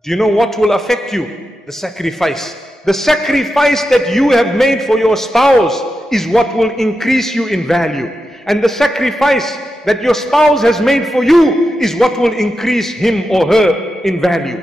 do you know what will affect you? The sacrifice. The sacrifice that you have made for your spouse is what will increase you in value. And the sacrifice that your spouse has made for you is what will increase him or her in value.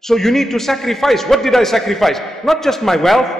So you need to sacrifice. What did I sacrifice? Not just my wealth,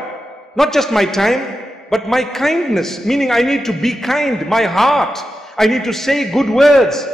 not just my time, but my kindness, meaning I need to be kind, my heart. I need to say good words.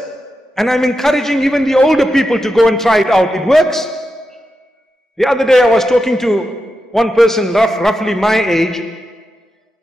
And I'm encouraging even the older people to go and try it out. It works. The other day I was talking to one person rough, roughly my age,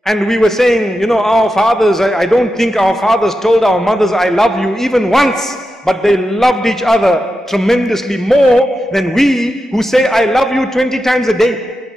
and we were saying, you know, our fathers, I, I don't think our fathers told our mothers, I love you even once, but they loved each other tremendously more than we who say, I love you 20 times a day.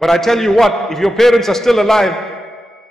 But I tell you what, if your parents are still alive,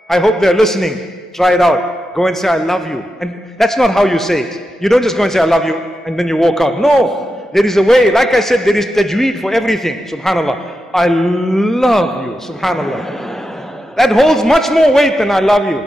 I hope they're listening. Try it out. Go and say, I love you. And that's not how you say it. You don't just go and say, I love you, and then you walk out. No, there is a way. Like I said, there is tajweed for everything. Subhanallah. I love you. Subhanallah. That holds much more weight than I love you.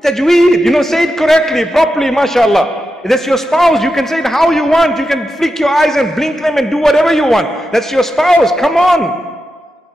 Tajweed, you know, say it correctly, properly, mashallah. That's your spouse. You can say it how you want. You can flick your eyes and blink them and do whatever you want. That's your spouse. Come on.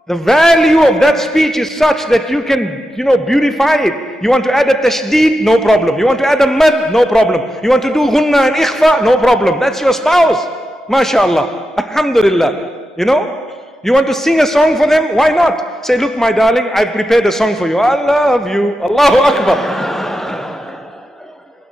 The value of that speech is such that you can, you know, beautify it. You want to add a tashdeed, no problem. You want to add a mad, no problem. You want to do ghunna and ikhfa, no problem. That's your spouse. MashaAllah. Alhamdulillah. You know? You want to sing a song for them? Why not? Say, look, my darling, I've prepared a song for you. I love you. Allahu Akbar.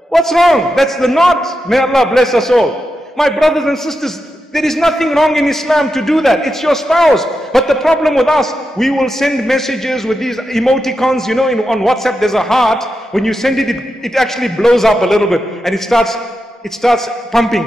What's wrong? That's the knot. May Allah bless us all. My brothers and sisters, there is nothing wrong in Islam to do that. It's your spouse. But the problem with us, we will send messages with these emoticons. You know, in, on WhatsApp there's a heart. When you send it, it, it actually blows up a little bit and it starts, it starts pumping.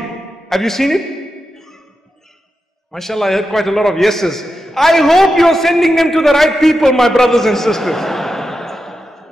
Have you seen it? MashaAllah, I heard quite a lot of yeses. I hope you're sending them to the right people, my brothers and sisters.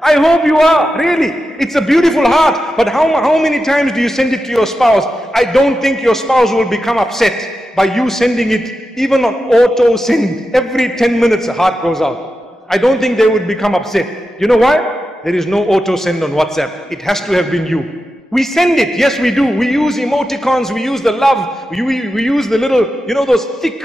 I hope you are, really. It's a beautiful heart. But how, how many times do you send it to your spouse? I don't think your spouse will become upset by you sending it, even on auto send. Every 10 minutes a heart goes out. I don't think they would become upset. You know why? There is no auto send on WhatsApp. It has to have been you. We send it, yes we do. We use emoticons, we use the love, we, we, we use the little, you know those thick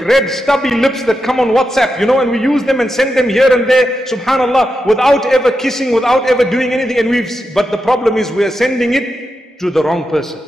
red stubby lips that come on WhatsApp, you know, and we use them and send them here and there, subhanallah, without ever kissing, without ever doing anything. And we've, but the problem is we are sending it to the wrong person.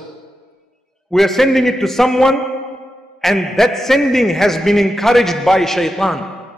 We are sending it to someone and that sending has been encouraged by shaitan.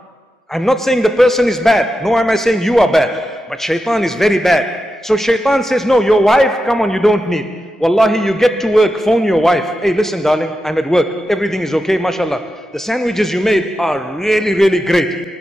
I'm not saying the person is bad, nor am I saying you are bad, but shaitan is very bad. So shaitan says, no, your wife, come on, you don't need. Wallahi, you get to work, phone your wife. Hey, listen, darling, I'm at work. Everything is okay, mashallah. The sandwiches you made are really, really great.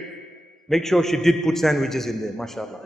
Make sure she did put sandwiches in there, mashallah.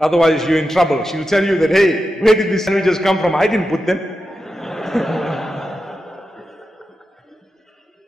Otherwise, you're in trouble. She'll tell you that, hey, where did these sandwiches come from? I didn't put them.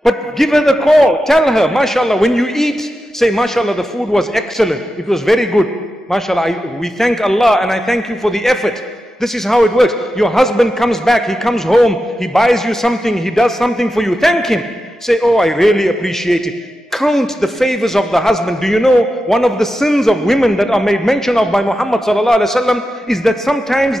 but give her the call. Tell her, mashallah, when you eat, say, mashallah, the food was excellent. It was very good. MashaAllah, we thank Allah and I thank you for the effort. This is how it works. Your husband comes back, he comes home, he buys you something, he does something for you. Thank him. Say, oh, I really appreciate it. Count the favors of the husband. Do you know one of the sins of women that are made mention of by Muhammad sallallahu is that sometimes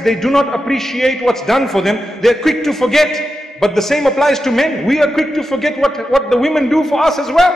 they do not appreciate what's done for them. They're quick to forget. But the same applies to men. We are quick to forget what, what the women do for us as well.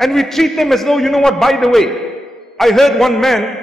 And we treat them as though, you know what, by the way, I heard one man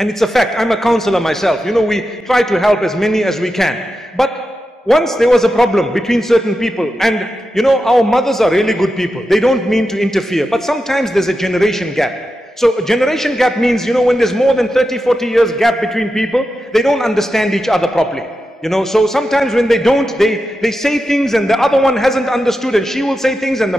and it's a fact. I'm a counselor myself. You know, we try to help as many as we can. But once there was a problem between certain people and, you know, our mothers are really good people. They don't mean to interfere. But sometimes there's a generation gap. So a generation gap means, you know, when there's more than 30, 40 years gap between people, they don't understand each other properly. You know, so sometimes when they don't, they, they say things and the other one hasn't understood and she will say things and the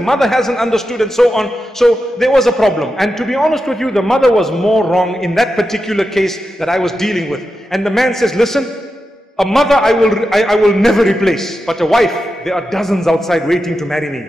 mother hasn't understood and so on. So there was a problem. And to be honest with you, the mother was more wrong in that particular case that I was dealing with. And the man says, listen, a mother I will, I, I will never replace, but a wife, there are dozens outside waiting to marry me.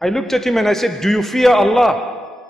I looked at him and I said, do you fear Allah?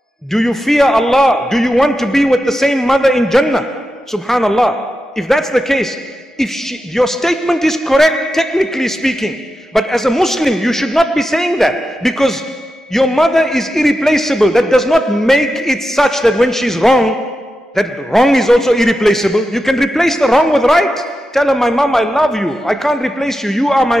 Do you fear Allah? Do you want to be with the same mother in Jannah? Subhanallah if that's the case, if she, your statement is correct, technically speaking, but as a Muslim, you should not be saying that because your mother is irreplaceable. That does not make it such that when she's wrong, that wrong is also irreplaceable. You can replace the wrong with right. Tell her, my mom, I love you. I can't replace you. You are my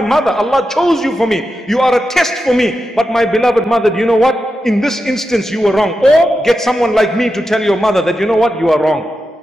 mother. Allah chose you for me. You are a test for me. But my beloved mother, do you know what? In this instance, you were wrong. Or get someone like me to tell your mother that, you know what? You are wrong.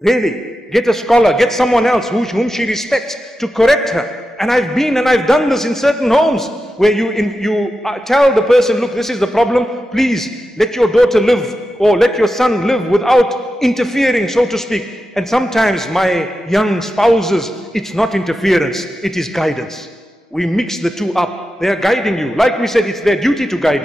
Really. Get a scholar. Get someone else whom she respects to correct her. And I've been and I've done this in certain homes where you, in, you uh, tell the person, look, this is the problem. Please let your daughter live or let your son live without interfering, so to speak. And sometimes my young spouses, it's not interference, it is guidance. We mix the two up. They are guiding you. Like we said, it's their duty to guide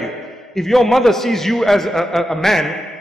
you. If your mother sees you as a, a, a man,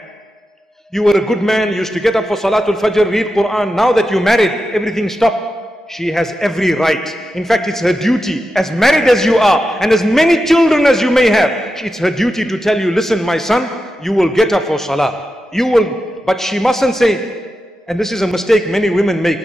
you were a good man, you used to get up for Salatul Fajr, read Quran. Now that you married, everything stopped. She has every right. In fact, it's her duty, as married as you are, and as many children as you may have, it's her duty to tell you, listen, my son, you will get up for salah. You will, but she mustn't say, and this is a mistake many women make.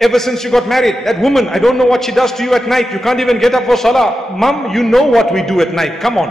Ever since you got married, that woman, I don't know what she does to you at night. You can't even get up for salah. Mom, you know what we do at night. Come on.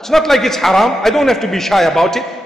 It's not like it's haram. I don't have to be shy about it.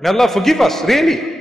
May Allah forgive us, really.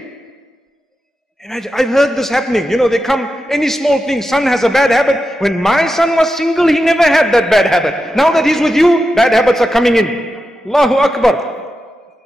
And I, have heard this happening. You know, they come, any small thing, son has a bad habit. When my son was single, he never had that bad habit. Now that he's with you, bad habits are coming in. Allahu Akbar.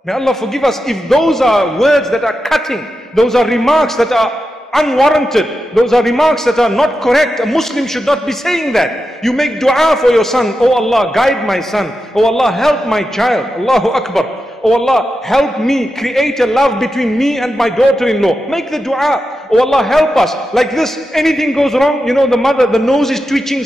May Allah forgive us if those are words that are cutting, those are remarks that are unwarranted, those are remarks that are not correct. A Muslim should not be saying that. You make dua for your son. Oh Allah, guide my son. Oh Allah, help my child. Allahu Akbar. Oh Allah, help me create a love between me and my daughter-in-law. Make the dua. Oh Allah, help us. Like this, anything goes wrong, you know, the mother, the nose is twitching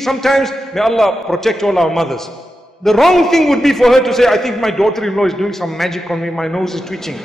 sometimes. May Allah protect all our mothers. The wrong thing would be for her to say, I think my daughter-in-law is doing some magic on me, my nose is twitching.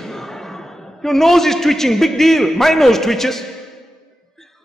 Your nose is twitching, big deal. My nose twitches.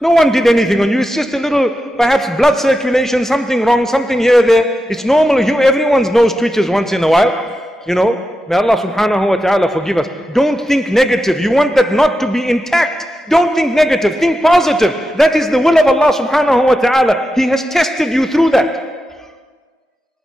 No one did anything on you. It's just a little, perhaps blood circulation, something wrong, something here, there. It's normal. You, everyone's nose twitches once in a while. You know, may Allah subhanahu wa ta'ala forgive us. Don't think negative. You want that knot to be intact. Don't think negative. Think positive. That is the will of Allah subhanahu wa ta'ala. He has tested you through that.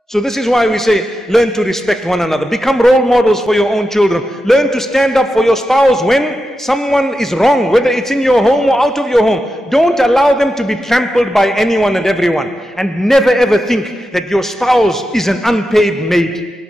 So this is why we say, learn to respect one another. Become role models for your own children. Learn to stand up for your spouse when someone is wrong, whether it's in your home or out of your home. Don't allow them to be trampled by anyone and everyone. And never ever think that your spouse is an unpaid maid.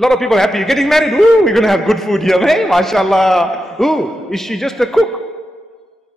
A lot of people happy. You're getting married. Ooh, we're going to have good food here. Hey, mashallah. Ooh, is she just a cook?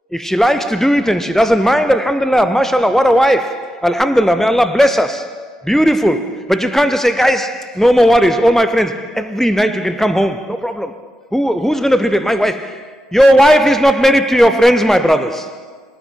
If she likes to do it and she doesn't mind, alhamdulillah, mashallah, what a wife. Alhamdulillah, may Allah bless us. Beautiful. But you can't just say, guys, no more worries. All my friends, every night you can come home. No problem. Who, who's going to prepare? My wife. Your wife is not married to your friends, my brothers.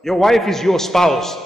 Your wife is your spouse.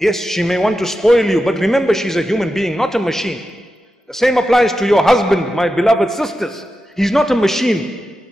Yes, she may want to spoil you, but remember she's a human being, not a machine. The same applies to your husband, my beloved sisters. He's not a machine.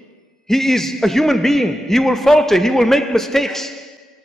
He is a human being. He will falter. He will make mistakes.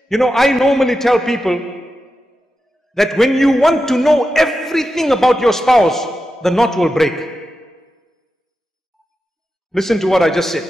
You know, I normally tell people, that when you want to know everything about your spouse, the knot will break. Listen to what I just said.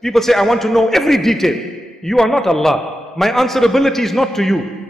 People say, I want to know every detail. You are not Allah. My answerability is not to you.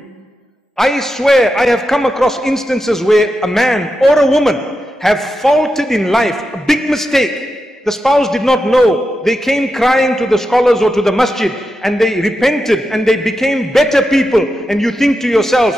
I swear I have come across instances where a man or a woman have faltered in life, a big mistake. The spouse did not know. They came crying to the scholars or to the masjid and they repented and they became better people. And you think to yourself,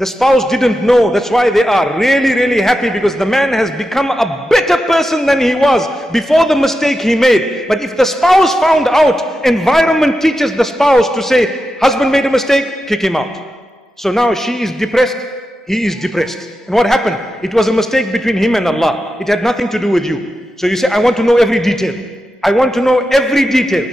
the spouse didn't know. That's why they are really, really happy because the man has become a better person than he was before the mistake he made. But if the spouse found out, environment teaches the spouse to say, husband made a mistake, kick him out. So now she is depressed, he is depressed. And what happened? It was a mistake between him and Allah. It had nothing to do with you. So you say, I want to know every detail. I want to know every detail.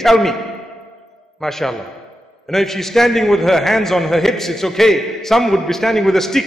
Tell me. MashaAllah. You know, if she's standing with her hands on her hips, it's okay. Some would be standing with a stick.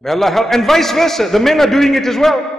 May Allah help. And vice versa. The men are doing it as well.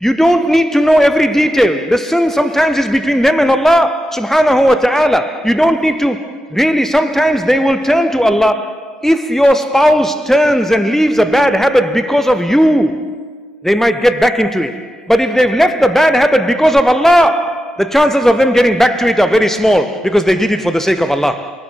You don't need to know every detail. The sin sometimes is between them and Allah subhanahu wa ta'ala. You don't need to really, sometimes they will turn to Allah. If your spouse turns and leaves a bad habit because of you, they might get back into it. But if they've left the bad habit because of Allah, the chances of them getting back to it are very small because they did it for the sake of Allah.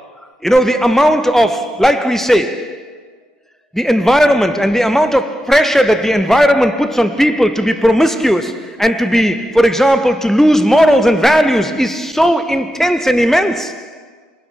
You know, the amount of, like we say, the environment and the amount of pressure that the environment puts on people to be promiscuous And to be, for example, to lose morals and values is so intense and immense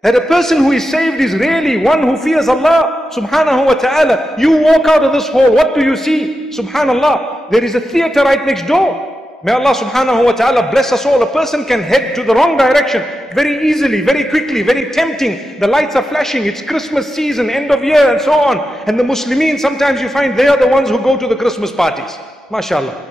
that a person who is saved is really one who fears Allah subhanahu wa ta'ala. You walk out of this hall, what do you see? Subhanallah, there is a theater right next door. May Allah subhanahu wa ta'ala bless us all. A person can head to the wrong direction very easily, very quickly, very tempting. The lights are flashing. It's Christmas season, end of year and so on. And the Muslimin, sometimes you find they are the ones who go to the Christmas parties. MashaAllah.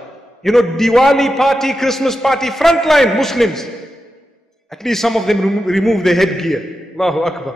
You know, Diwali party, Christmas party, frontline Muslims. At least some of them remo remove their headgear. Allahu Akbar.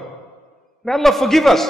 May Allah forgive us.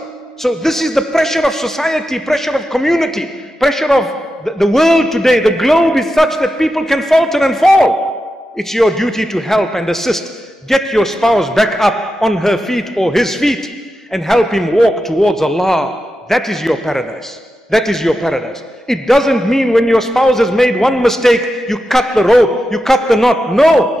So this is the pressure of society, pressure of community, pressure of the, the world today, the globe is such that people can falter and fall. It's your duty to help and assist. Get your spouse back up on her feet or his feet and help him walk towards Allah. That is your paradise. That is your paradise. It doesn't mean when your spouse has made one mistake, you cut the rope, you cut the knot. No,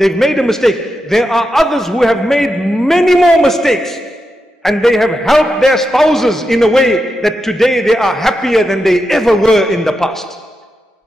they've made a mistake. There are others who have made many more mistakes and they have helped their spouses in a way that today they are happier than they ever were in the past.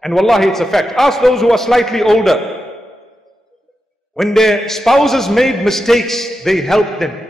And wallahi, it's a fact. Ask those who are slightly older. When their spouses made mistakes, they helped them.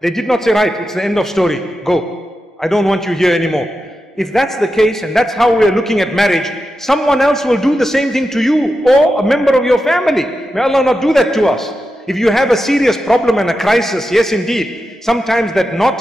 They did not say, right, it's the end of story. Go. I don't want you here anymore. If that's the case and that's how we're looking at marriage, someone else will do the same thing to you or a member of your family. May Allah not do that to us. If you have a serious problem and a crisis, yes indeed, sometimes that knot,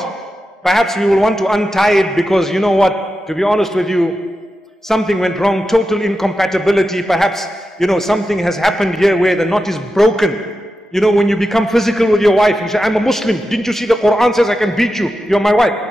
perhaps we will want to untie it because you know what, to be honest with you, something went wrong, total incompatibility, perhaps, you know, something has happened here where the knot is broken. You know, when you become physical with your wife, you say, I'm a Muslim. Didn't you see the Quran says I can beat you? You're my wife.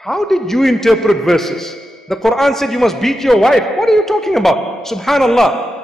How did you interpret verses? The Quran said you must beat your wife. What are you talking about? Subhanallah.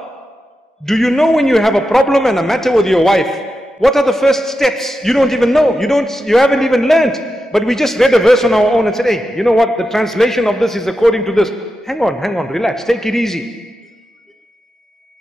Do you know when you have a problem and a matter with your wife, what are the first steps? You don't even know. You don't, you haven't even learned. But we just read a verse on our own and said, hey, you know what? The translation of this is according to this. Hang on, hang on, relax, take it easy.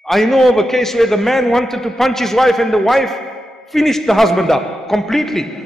I know of a case where the man wanted to punch his wife and the wife finished the husband up completely.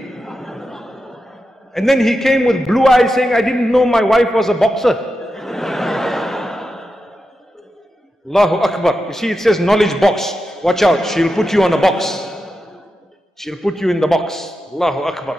And then he came with blue eyes saying, I didn't know my wife was a boxer. Allahu Akbar. You see, it says knowledge box. Watch out, she'll put you on a box. She'll put you in the box. Allahu Akbar.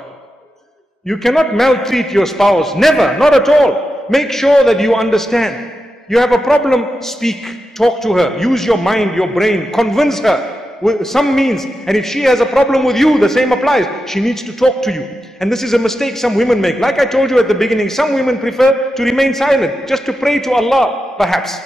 You cannot maltreat your spouse. Never. Not at all. Make sure that you understand. You have a problem, speak. Talk to her. Use your mind, your brain. Convince her some means. And if she has a problem with you, the same applies. She needs to talk to you. And this is a mistake some women make. Like I told you at the beginning, some women prefer to remain silent, just to pray to Allah, perhaps.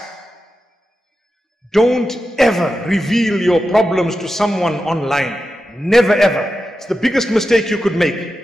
Don't ever reveal your problems to someone online. Never ever. It's the biggest mistake you could make.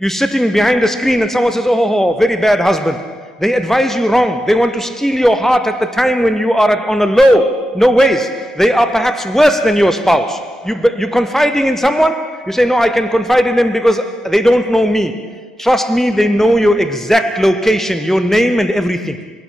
You're sitting behind a screen and someone says, oh, very bad husband. They advise you wrong. They want to steal your heart at the time when you are at, on a low. No ways. They are perhaps worse than your spouse. You, you confiding in someone? You say, no, I can confide in them because they don't know me. Trust me, they know your exact location, your name and everything.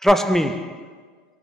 Trust me.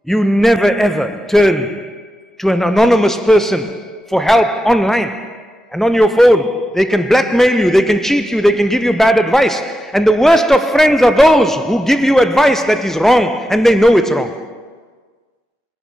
You never ever turn to an anonymous person for help online and on your phone. They can blackmail you, they can cheat you, they can give you bad advice. And the worst of friends are those who give you advice that is wrong and they know it's wrong.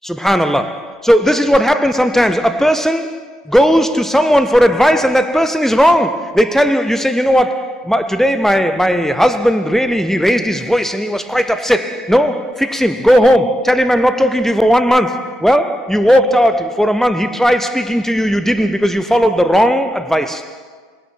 Subhanallah. So this is what happens sometimes. A person goes to someone for advice and that person is wrong. They tell you, you say, you know what, my, today my, my husband really, he raised his voice and he was quite upset. No, fix him, go home, tell him I'm not talking to you for one month. Well, you walked out for a month, he tried speaking to you, you didn't because you followed the wrong advice.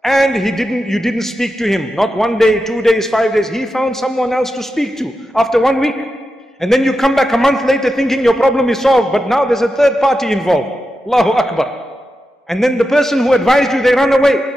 And he didn't, you didn't speak to him, not one day, two days, five days. He found someone else to speak to after one week. And then you come back a month later thinking your problem is solved, but now there's a third party involved. Allahu Akbar. And then the person who advised you, they run away.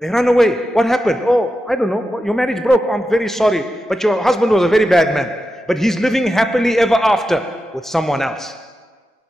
They run away. What happened? Oh, I don't know. Your marriage broke. I'm very sorry. But your husband was a very bad man. But he's living happily ever after with someone else.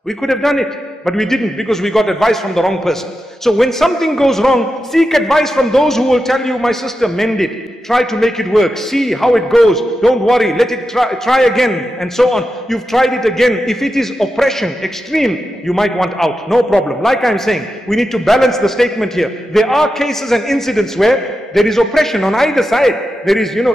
We could have done it, but we didn't because we got advice from the wrong person. So when something goes wrong, seek advice from those who will tell you, my sister, mend it. Try to make it work. See how it goes. Don't worry. Let it try, try again and so on. You've tried it again. If it is oppression, extreme, you might want out. No problem. Like I'm saying, we need to balance the statement here. There are cases and incidents where there is oppression on either side. There is, you know,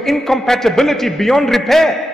incompatibility beyond repair.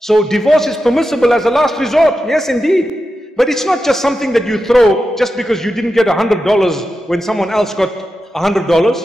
So divorce is permissible as a last resort. Yes, indeed. But it's not just something that you throw just because you didn't get a hundred dollars when someone else got a hundred dollars.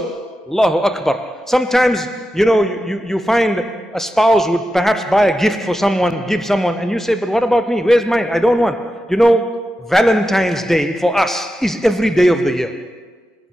Allahu Akbar. Sometimes, you know, you, you find a spouse would perhaps buy a gift for someone, give someone, and you say, but what about me? Where's mine? I don't want. You know, Valentine's Day for us is every day of the year.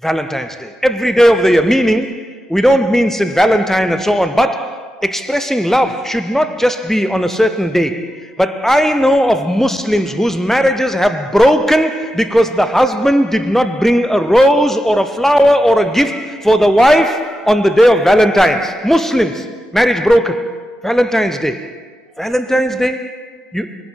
Valentine's Day. Every day of the year. Meaning, we don't mean St. Valentine and so on, but expressing love should not just be on a certain day. But I know of Muslims whose marriages have broken because the husband did not bring a rose or a flower or a gift for the wife on the day of Valentine's. Muslims, marriage broken. Valentine's Day. Valentine's Day? You,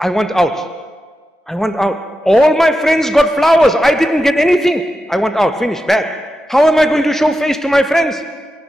I want out. I want out. All my friends got flowers. I didn't get anything. I want out. Finish. Back. How am I going to show face to my friends?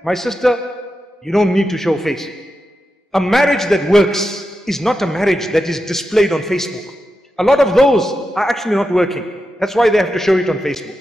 My sister, you don't need to show face. A marriage that works is not a marriage that is displayed on Facebook. A lot of those are actually not working. That's why they have to show it on Facebook.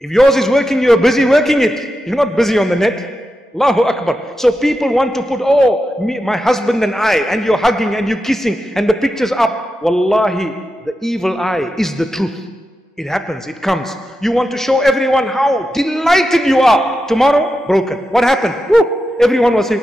If yours is working, you're busy working it. You're not busy on the net. Allahu Akbar. So people want to put, oh, me, my husband and I, and you're hugging and you're kissing, and the picture's up. Wallahi, the evil eye is the truth. It happens, it comes. You want to show everyone how delighted you are. Tomorrow, broken. What happened? Woo! Everyone was saying,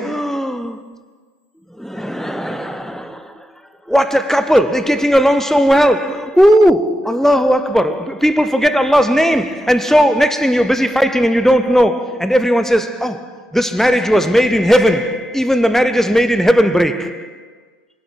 what a couple. They're getting along so well. Ooh, Allahu Akbar. People forget Allah's name. And so next thing you're busy fighting and you don't know. And everyone says, oh, this marriage was made in heaven. Even the marriages made in heaven break.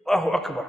Allahu Akbar.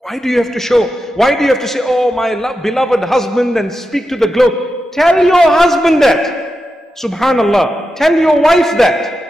Why do you have to show? Why do you have to say, oh, my beloved husband and speak to the globe? Tell your husband that. Subhanallah. Tell your wife that.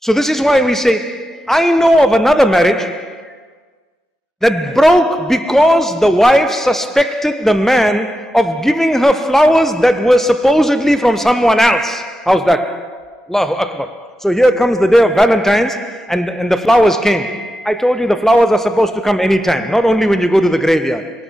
So this is why we say, I know of another marriage that broke because the wife suspected the man of giving her flowers that were supposedly from someone else. How's that? Allahu Akbar. So here comes the day of Valentine's and, and the flowers came. I told you the flowers are supposed to come anytime, not only when you go to the graveyard.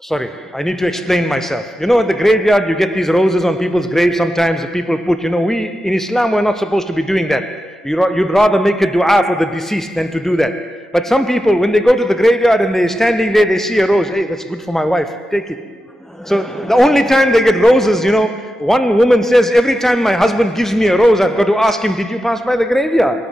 Sorry, I need to explain myself. You know, at the graveyard, you get these roses on people's graves. Sometimes people put, you know, we in Islam, we're not supposed to be doing that. You'd rather make a dua for the deceased than to do that. But some people, when they go to the graveyard and they're standing there, they see a rose. Hey, that's good for my wife. Take it. So the only time they get roses, you know, one woman says, every time my husband gives me a rose, I've got to ask him, did you pass by the graveyard?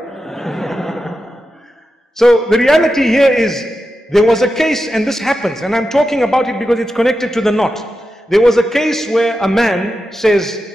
so the reality here is, there was a case, and this happens, and I'm talking about it because it's connected to the knot. There was a case where a man says,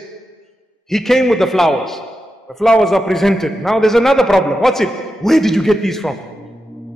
he came with the flowers. The flowers are presented. Now there's another problem. What's it? Where did you get these from?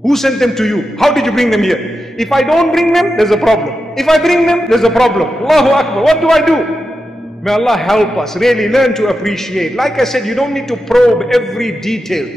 Who sent them to you? How did you bring them here? If I don't bring them, there's a problem. If I bring them, there's a problem. Allahu Akbar. What do I do? May Allah help us really learn to appreciate. Like I said, you don't need to probe every detail.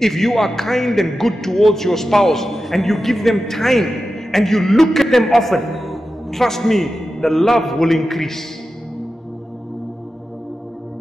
If you are kind and good towards your spouse and you give them time and you look at them often, trust me, the love will increase.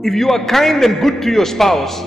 If you are kind and good to your spouse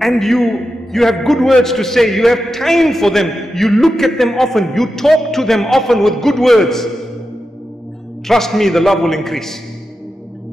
and you you have good words to say, you have time for them, you look at them often, you talk to them often with good words. Trust me, the love will increase.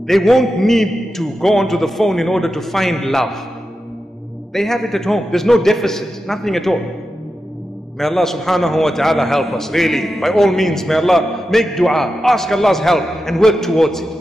They won't need to go onto the phone in order to find love. They have it at home. There's no deficit, nothing at all. May Allah subhanahu wa ta'ala help us, really. By all means, may Allah make dua, ask Allah's help and work towards it.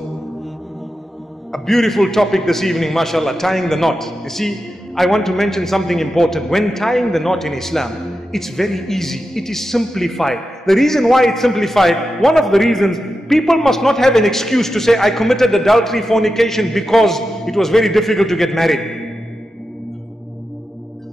A beautiful topic this evening, mashallah, tying the knot. You see, I want to mention something important. When tying the knot in Islam, it's very easy. It is simplified. The reason why it's simplified, one of the reasons, people must not have an excuse to say, I committed adultery, fornication because it was very difficult to get married.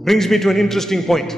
Brings me to an interesting point.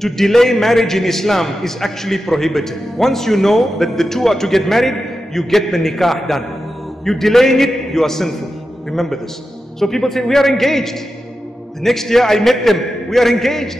To delay marriage in Islam is actually prohibited. Once you know that the two are to get married, you get the nikah done. You delaying it, you are sinful. Remember this. So people say, we are engaged. The next year I met them, we are engaged.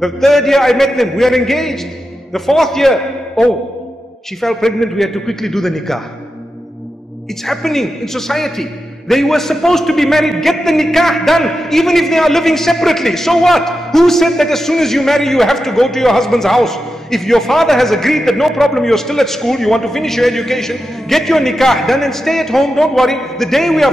The third year I met them, we are engaged. The fourth year, oh, she fell pregnant, we had to quickly do the nikah. It's happening in society. They were supposed to be married, get the nikah done, even if they are living separately. So what? Who said that as soon as you marry, you have to go to your husband's house? If your father has agreed that no problem, you're still at school, you want to finish your education, get your nikah done and stay at home, don't worry. The day we are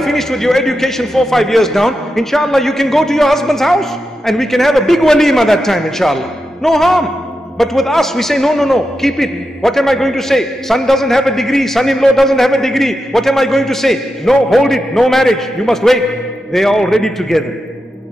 finished with your education four, five years down, inshallah, you can go to your husband's house and we can have a big walima that time, inshallah. No harm. But with us, we say, no, no, no, keep it. What am I going to say? Son doesn't have a degree, son-in-law doesn't have a degree. What am I going to say? No, hold it, no marriage, you must wait. They are already together.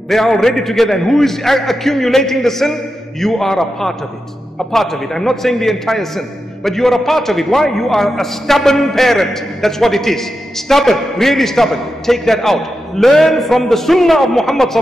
They are already together. And who is accumulating the sin? You are a part of it a part of it. I'm not saying the entire sin, but you are a part of it. Why? You are a stubborn parent. That's what it is. Stubborn, really stubborn. Take that out. Learn from the sunnah of Muhammad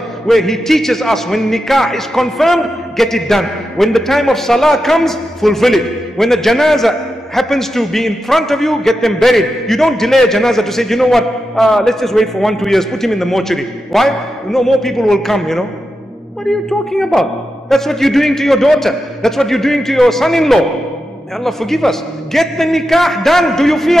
where he teaches us when nikah is confirmed, get it done. When the time of salah comes, fulfill it. When the janazah happens to be in front of you, get them buried. You don't delay a janazah to say, you know what, uh, let's just wait for one, two years, put him in the mortuary. Why? You know, more people will come, you know. What are you talking about? That's what you're doing to your daughter. That's what you're doing to your son-in-law. May Allah forgive us. Get the nikah done. Do you fear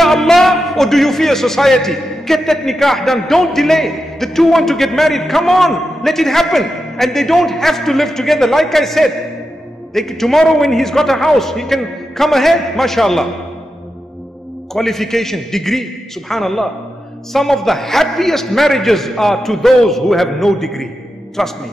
Allah or do you fear society? Get that nikah done. Don't delay. The two want to get married. Come on. Let it happen. And they don't have to live together. Like I said, they, tomorrow when he's got a house, he can come ahead. MashaAllah. Qualification, degree. Subhanallah. Some of the happiest marriages are to those who have no degree. Trust me.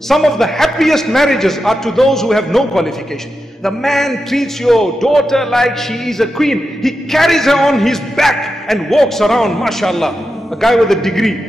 Some of the happiest marriages are to those who have no qualification. The man treats your daughter like she is a queen. He carries her on his back and walks around, mashallah. A guy with a degree.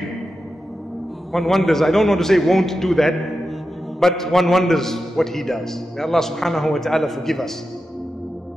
One wonders, I don't want to say won't do that, but one wonders what he does. May Allah subhanahu wa ta'ala forgive us.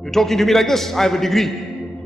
You're talking to me like this, I have a degree.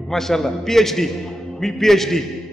Mashallah. PhD. PhD.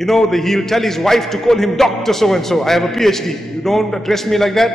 You know, the, he'll tell his wife to call him Dr. So and so. I have a PhD. You don't address me like that.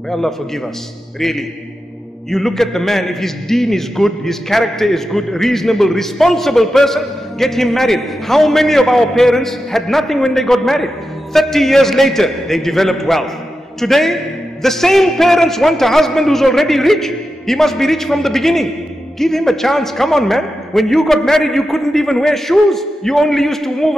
May Allah forgive us. Really. You look at the man, if his deen is good, his character is good, reasonable, responsible person, get him married. How many of our parents had nothing when they got married? 30 years later, they developed wealth. Today, the same parents want a husband who's already rich. He must be rich from the beginning. Give him a chance. Come on, man. When you got married, you couldn't even wear shoes. You only used to move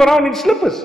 around in slippers.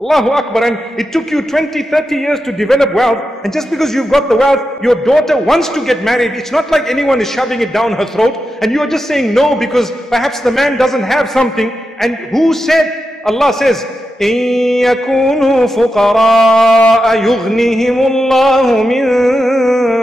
Allahu Akbar. And it took you 20, 30 years to develop wealth. And just because you've got the wealth, your daughter wants to get married. It's not like anyone is shoving it down her throat. And you are just saying no because perhaps the man doesn't have something. And who said? Allah says, إن يكونوا فقراء يغنيهم الله من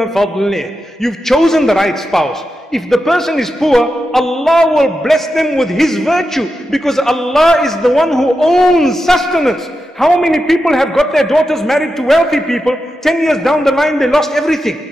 فضله You've chosen the right spouse. If the person is poor, Allah will bless them with His virtue because Allah is the one who owns sustenance. How many people have got their daughters married to wealthy people? Ten years down the line, they lost everything.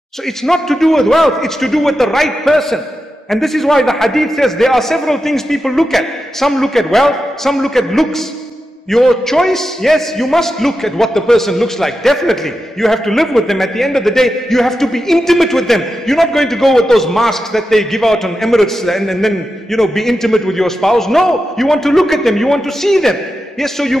So it's not to do with wealth, it's to do with the right person. And this is why the hadith says there are several things people look at. Some look at wealth, some look at looks, your choice, yes, you must look at what the person looks like. Definitely. You have to live with them. At the end of the day, you have to be intimate with them. You're not going to go with those masks that they give out on Emirates and, and then, you know, be intimate with your spouse. No, you want to look at them. You want to see them. Yes, so you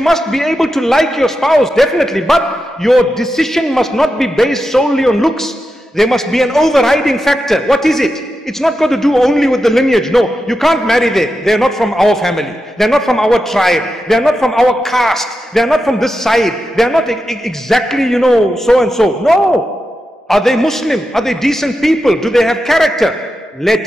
must be able to like your spouse, definitely. But your decision must not be based solely on looks. There must be an overriding factor. What is it? It's not got to do only with the lineage. No, you can't marry there. They're not from our family. They're not from our tribe. They're not from our caste. They're not from this side. They're not exactly, you know, so and so. No. Are they Muslim? Are they decent people? Do they have character? Let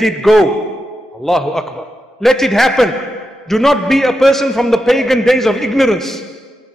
it go. Allahu Akbar. Let it happen. Do not be a person from the pagan days of ignorance.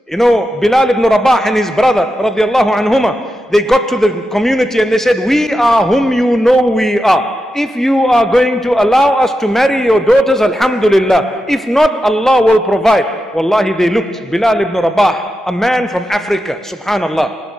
You know, Bilal ibn Rabah and his brother, radiallahu anhuma, they got to the community and they said, we are whom you know we are if you are going to allow us to marry your daughters, Alhamdulillah. If not, Allah will provide. Wallahi, they looked. Bilal ibn Rabah, a man from Africa, subhanallah.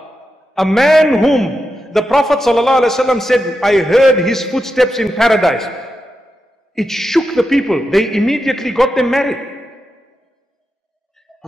A man whom the Prophet ﷺ said, I heard his footsteps in paradise. It shook the people. They immediately got them married.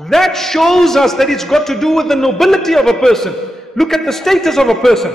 That shows us that it's got to do with the nobility of a person. Look at the status of a person.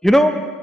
You know,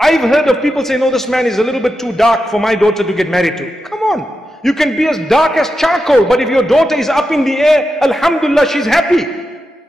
I've heard of people say, no, oh, this man is a little bit too dark for my daughter to get married to. Come on. You can be as dark as charcoal, but if your daughter is up in the air, Alhamdulillah, she's happy.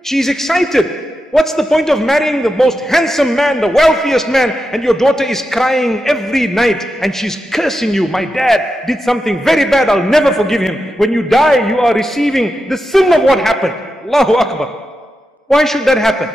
She's excited. What's the point of marrying the most handsome man, the wealthiest man, and your daughter is crying every night and she's cursing you. My dad did something very bad, I'll never forgive him. When you die, you are receiving the sin of what happened. Allahu Akbar. Why should that happen?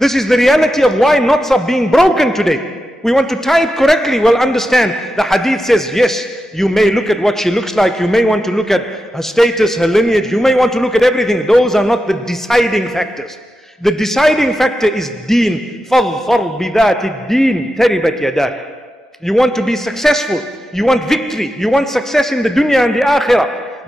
This is the reality of why knots are being broken today. We want to tie it correctly. Well, understand the hadith says, yes, you may look at what she looks like. You may want to look at her status, her lineage. You may want to look at everything. Those are not the deciding factors. The deciding factor is deen. فَظْفَرْ بِذَاتِ الدِّينِ تَرِبَتْ يَدَاكَ you want to be successful. You want victory. You want success in the dunya and the akhirah.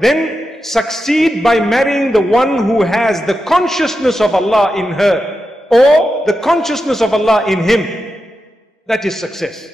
Then succeed by marrying the one who has the consciousness of Allah in her or the consciousness of Allah in him. That is success.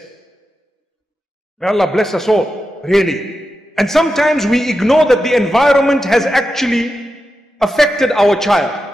May Allah bless us all, really. And sometimes we ignore that the environment has actually affected our child.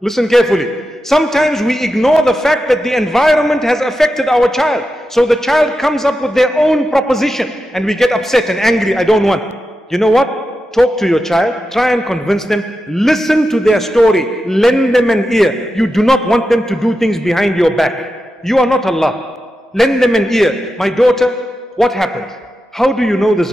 Listen carefully. Sometimes we ignore the fact that the environment has affected our child. So the child comes up with their own proposition and we get upset and angry. I don't want. You know what? Talk to your child. Try and convince them. Listen to their story. Lend them an ear. You do not want them to do things behind your back. You are not Allah. Lend them an ear. My daughter, what happened? How do you know this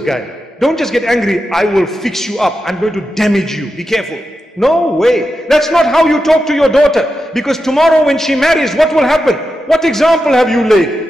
guy? Don't just get angry. I will fix you up. I'm going to damage you. Be careful. No way. That's not how you talk to your daughter. Because tomorrow when she marries, what will happen? What example have you laid?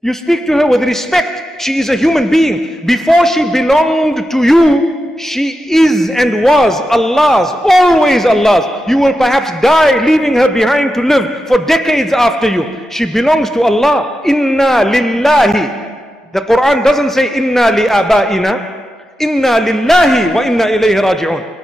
You speak to her with respect. She is a human being. Before she belonged to you, she is and was Allah's, always Allah's. You will perhaps die leaving her behind to live for decades after you. She belongs to Allah. Inna lillahi. The Quran doesn't say inna li abaina. Inna lillahi wa inna ilayhi raji'un.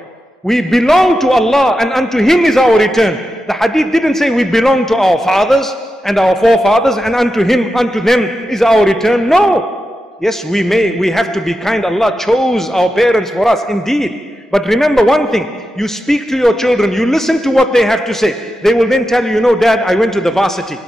We belong to Allah and unto Him is our return. The hadith didn't say we belong to our fathers and our forefathers and unto Him, unto them is our return. No. Yes, we may, we have to be kind. Allah chose our parents for us, indeed. But remember one thing, you speak to your children, you listen to what they have to say. They will then tell you, you know, dad, I went to the varsity.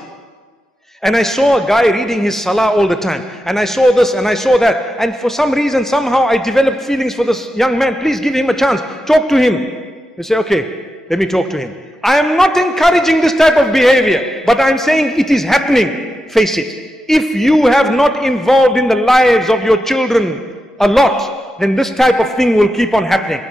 And I saw a guy reading his salah all the time. And I saw this and I saw that. And for some reason, somehow I developed feelings for this young man. Please give him a chance. Talk to him. You say, okay, let me talk to him. I am not encouraging this type of behavior, but I'm saying it is happening. Face it. If you have not involved in the lives of your children a lot, then this type of thing will keep on happening.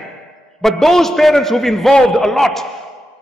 But those parents who've involved a lot,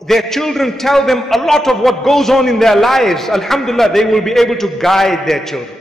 their children tell them a lot of what goes on in their lives. Alhamdulillah, they will be able to guide their children.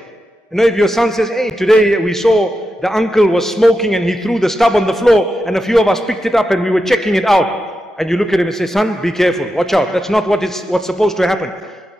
You know, if your son says, hey, today we saw the uncle was smoking and he threw the stub on the floor and a few of us picked it up and we were checking it out. And you look at him and say, son, be careful, watch out. That's not what is, what's supposed to happen.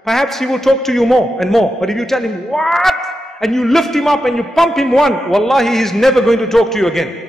Perhaps he will talk to you more and more. But if you tell him, what? And you lift him up and you pump him one, wallahi, he's never going to talk to you again.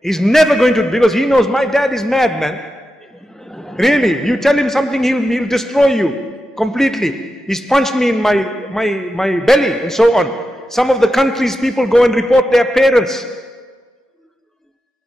He's never going to, because he knows my dad is mad, man. Really, you tell him something, he'll, he'll destroy you completely. He's punched me in my, my, my belly and so on. Some of the countries people go and report their parents.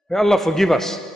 May Allah forgive us.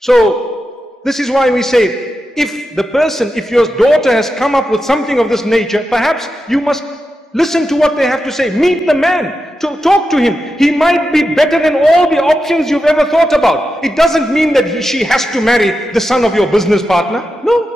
So, this is why we say, if the person, if your daughter has come up with something of this nature, perhaps you must listen to what they have to say. Meet the man to talk to him. He might be better than all the options you've ever thought about. It doesn't mean that he, she has to marry the son of your business partner. No.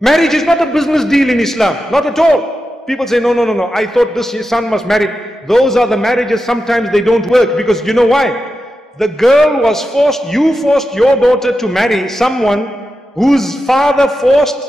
Marriage is not a business deal in Islam. Not at all. People say, no, no, no, no. I thought this son must marry. Those are the marriages sometimes they don't work because you know why? The girl was forced, you forced your daughter to marry someone whose father forced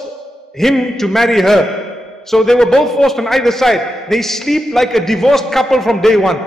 him to marry her. So they were both forced on either side. They sleep like a divorced couple from day one.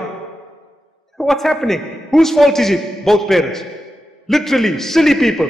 What's happening? Whose fault is it? Both parents. Literally, silly people.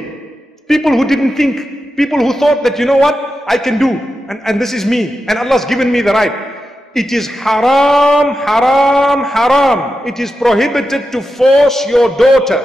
People who didn't think. People who thought that, you know what, I can do. And, and this is me. And Allah's given me the right. It is haram, haram, haram. It is prohibited to force your daughter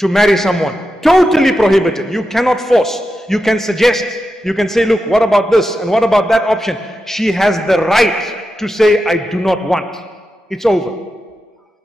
to marry someone. Totally prohibited. You cannot force. You can suggest. You can say, look, what about this and what about that option? She has the right to say, I do not want. It's over.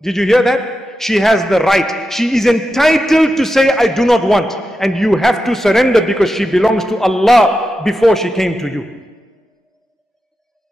Did you hear that? She has the right. She is entitled to say, I do not want. And you have to surrender because she belongs to Allah before she came to you.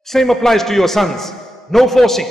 Same applies to your sons. No forcing.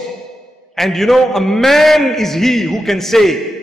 And you know, a man is he who can say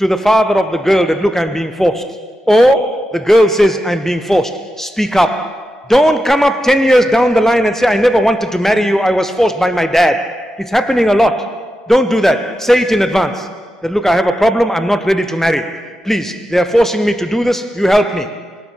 to the father of the girl that, look, I'm being forced. Or the girl says, I'm being forced. Speak up. Don't come up 10 years down the line and say, I never wanted to marry you. I was forced by my dad. It's happening a lot. Don't do that. Say it in advance. That look, I have a problem. I'm not ready to marry. Please, they are forcing me to do this. You help me.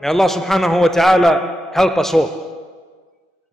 May Allah subhanahu wa ta'ala help us all.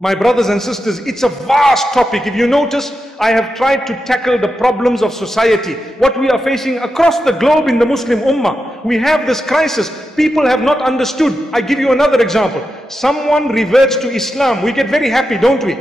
My brothers and sisters, it's a vast topic. If you notice, I have tried to tackle the problems of society, what we are facing across the globe in the Muslim Ummah. We have this crisis. People have not understood. I give you another example. Someone reverts to Islam. We get very happy, don't we?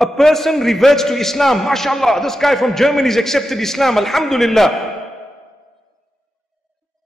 A person reverts to Islam. MashaAllah, this guy from Germany has accepted Islam. Alhamdulillah.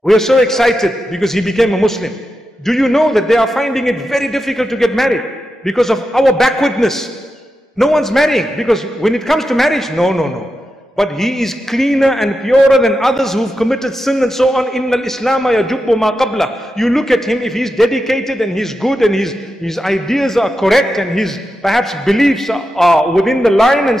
We are so excited because he became a Muslim. Do you know that they are finding it very difficult to get married? Because of our backwardness. No one's marrying because when it comes to marriage, no, no, no. But he is cleaner and purer than others who've committed sin and so on. Inna al-Islam yajubbu ma qabla. You look at him, if he's dedicated and he's good and his, his ideas are correct and his perhaps beliefs are, are within the line and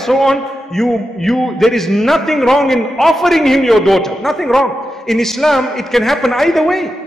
so on, you, you, there is nothing wrong in offering him your daughter. Nothing wrong. In Islam, it can happen either way.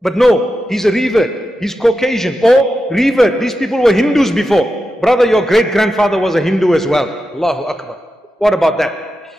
But no, he's a revert, he's Caucasian, or revert. These people were Hindus before. Brother, your great grandfather was a Hindu as well. Allahu Akbar. What about that?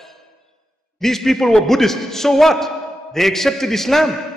These people were Buddhist. So what? They accepted Islam.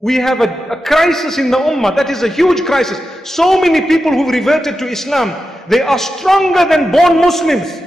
We have a, a, crisis in the Ummah. That is a huge crisis. So many people who've reverted to Islam, they are stronger than born Muslims.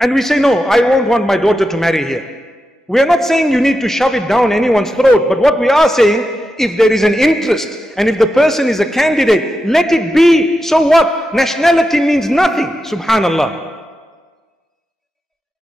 And we say, no, I won't want my daughter to marry here. We are not saying you need to shove it down anyone's throat, but what we are saying, if there is an interest and if the person is a candidate, let it be. So what? Nationality means nothing. Subhanallah.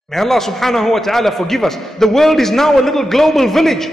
May Allah subhanahu wa ta'ala forgive us. The world is now a little global village.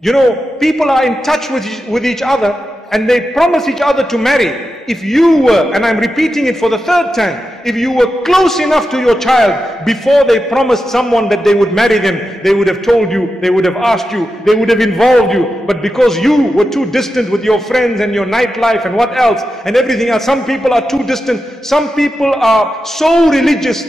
You know, people are in touch with, with each other and they promise each other to marry if you were, and I'm repeating it for the third time, if you were close enough to your child before they promised someone that they would marry them, they would have told you, they would have asked you, they would have involved you. But because you were too distant with your friends and your nightlife and what else and everything else, some people are too distant. Some people are so religious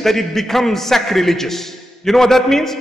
that it becomes sacrilegious. You know what that means?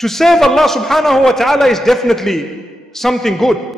To serve Allah subhanahu wa ta'ala is definitely something good.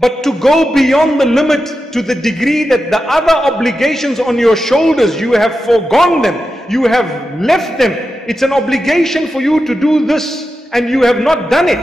But to go beyond the limit to the degree that the other obligations on your shoulders, you have foregone them, you have left them. It's an obligation for you to do this and you have not done it.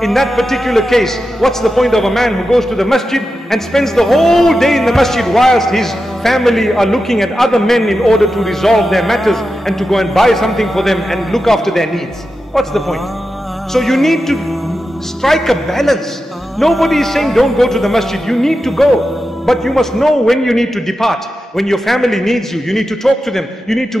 In that particular case, what's the point of a man who goes to the masjid and spends the whole day in the masjid whilst his family are looking at other men in order to resolve their matters and to go and buy something for them and look after their needs? What's the point? So you need to strike a balance Nobody is saying don't go to the masjid. You need to go. But you must know when you need to depart. When your family needs you, you need to talk to them. You need to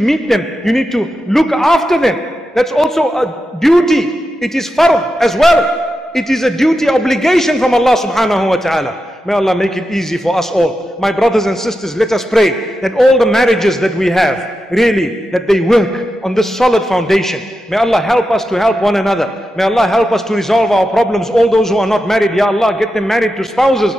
meet them. You need to look after them. That's also a duty. It is fard as well. It is a duty, obligation from Allah subhanahu wa ta'ala. May Allah make it easy for us all. My brothers and sisters, let us pray that all the marriages that we have, really, that they work on this solid foundation. May Allah help us to help one another. May Allah help us to resolve our problems. All those who are not married, Ya Allah, get them married to spouses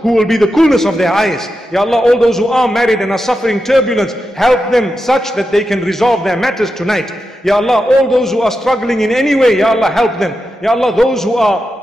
who will be the coolness of their eyes. Ya Allah, all those who are married and are suffering turbulence, help them such that they can resolve their matters tonight. Ya Allah, all those who are struggling in any way, Ya Allah, help them. Ya Allah, those who are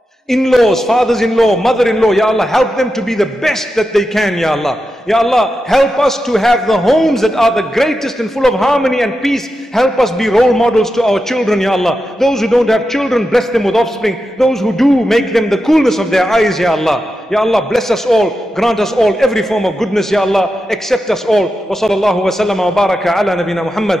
in-laws, fathers-in-law, mother-in-law, Ya Allah, help them to be the best that they can, Ya Allah. Ya Allah, help us to have the homes that are the greatest and full of harmony and peace. Help us be role models to our children, Ya Allah. Those who don't have children, bless them with offspring. Those who do, make them the coolness of their eyes, Ya Allah. Ya Allah, bless us all, grant us all every form of goodness, Ya Allah. Accept us all. Wa sallam wa baraka ala nabina Muhammad.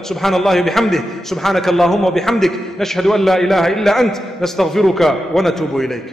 Subhanallah bihamdih. Subhanaka Allahumma bihamdik. Nashhadu an la ilaha illa ant. Nastaghfiruka wa natubu ilayk.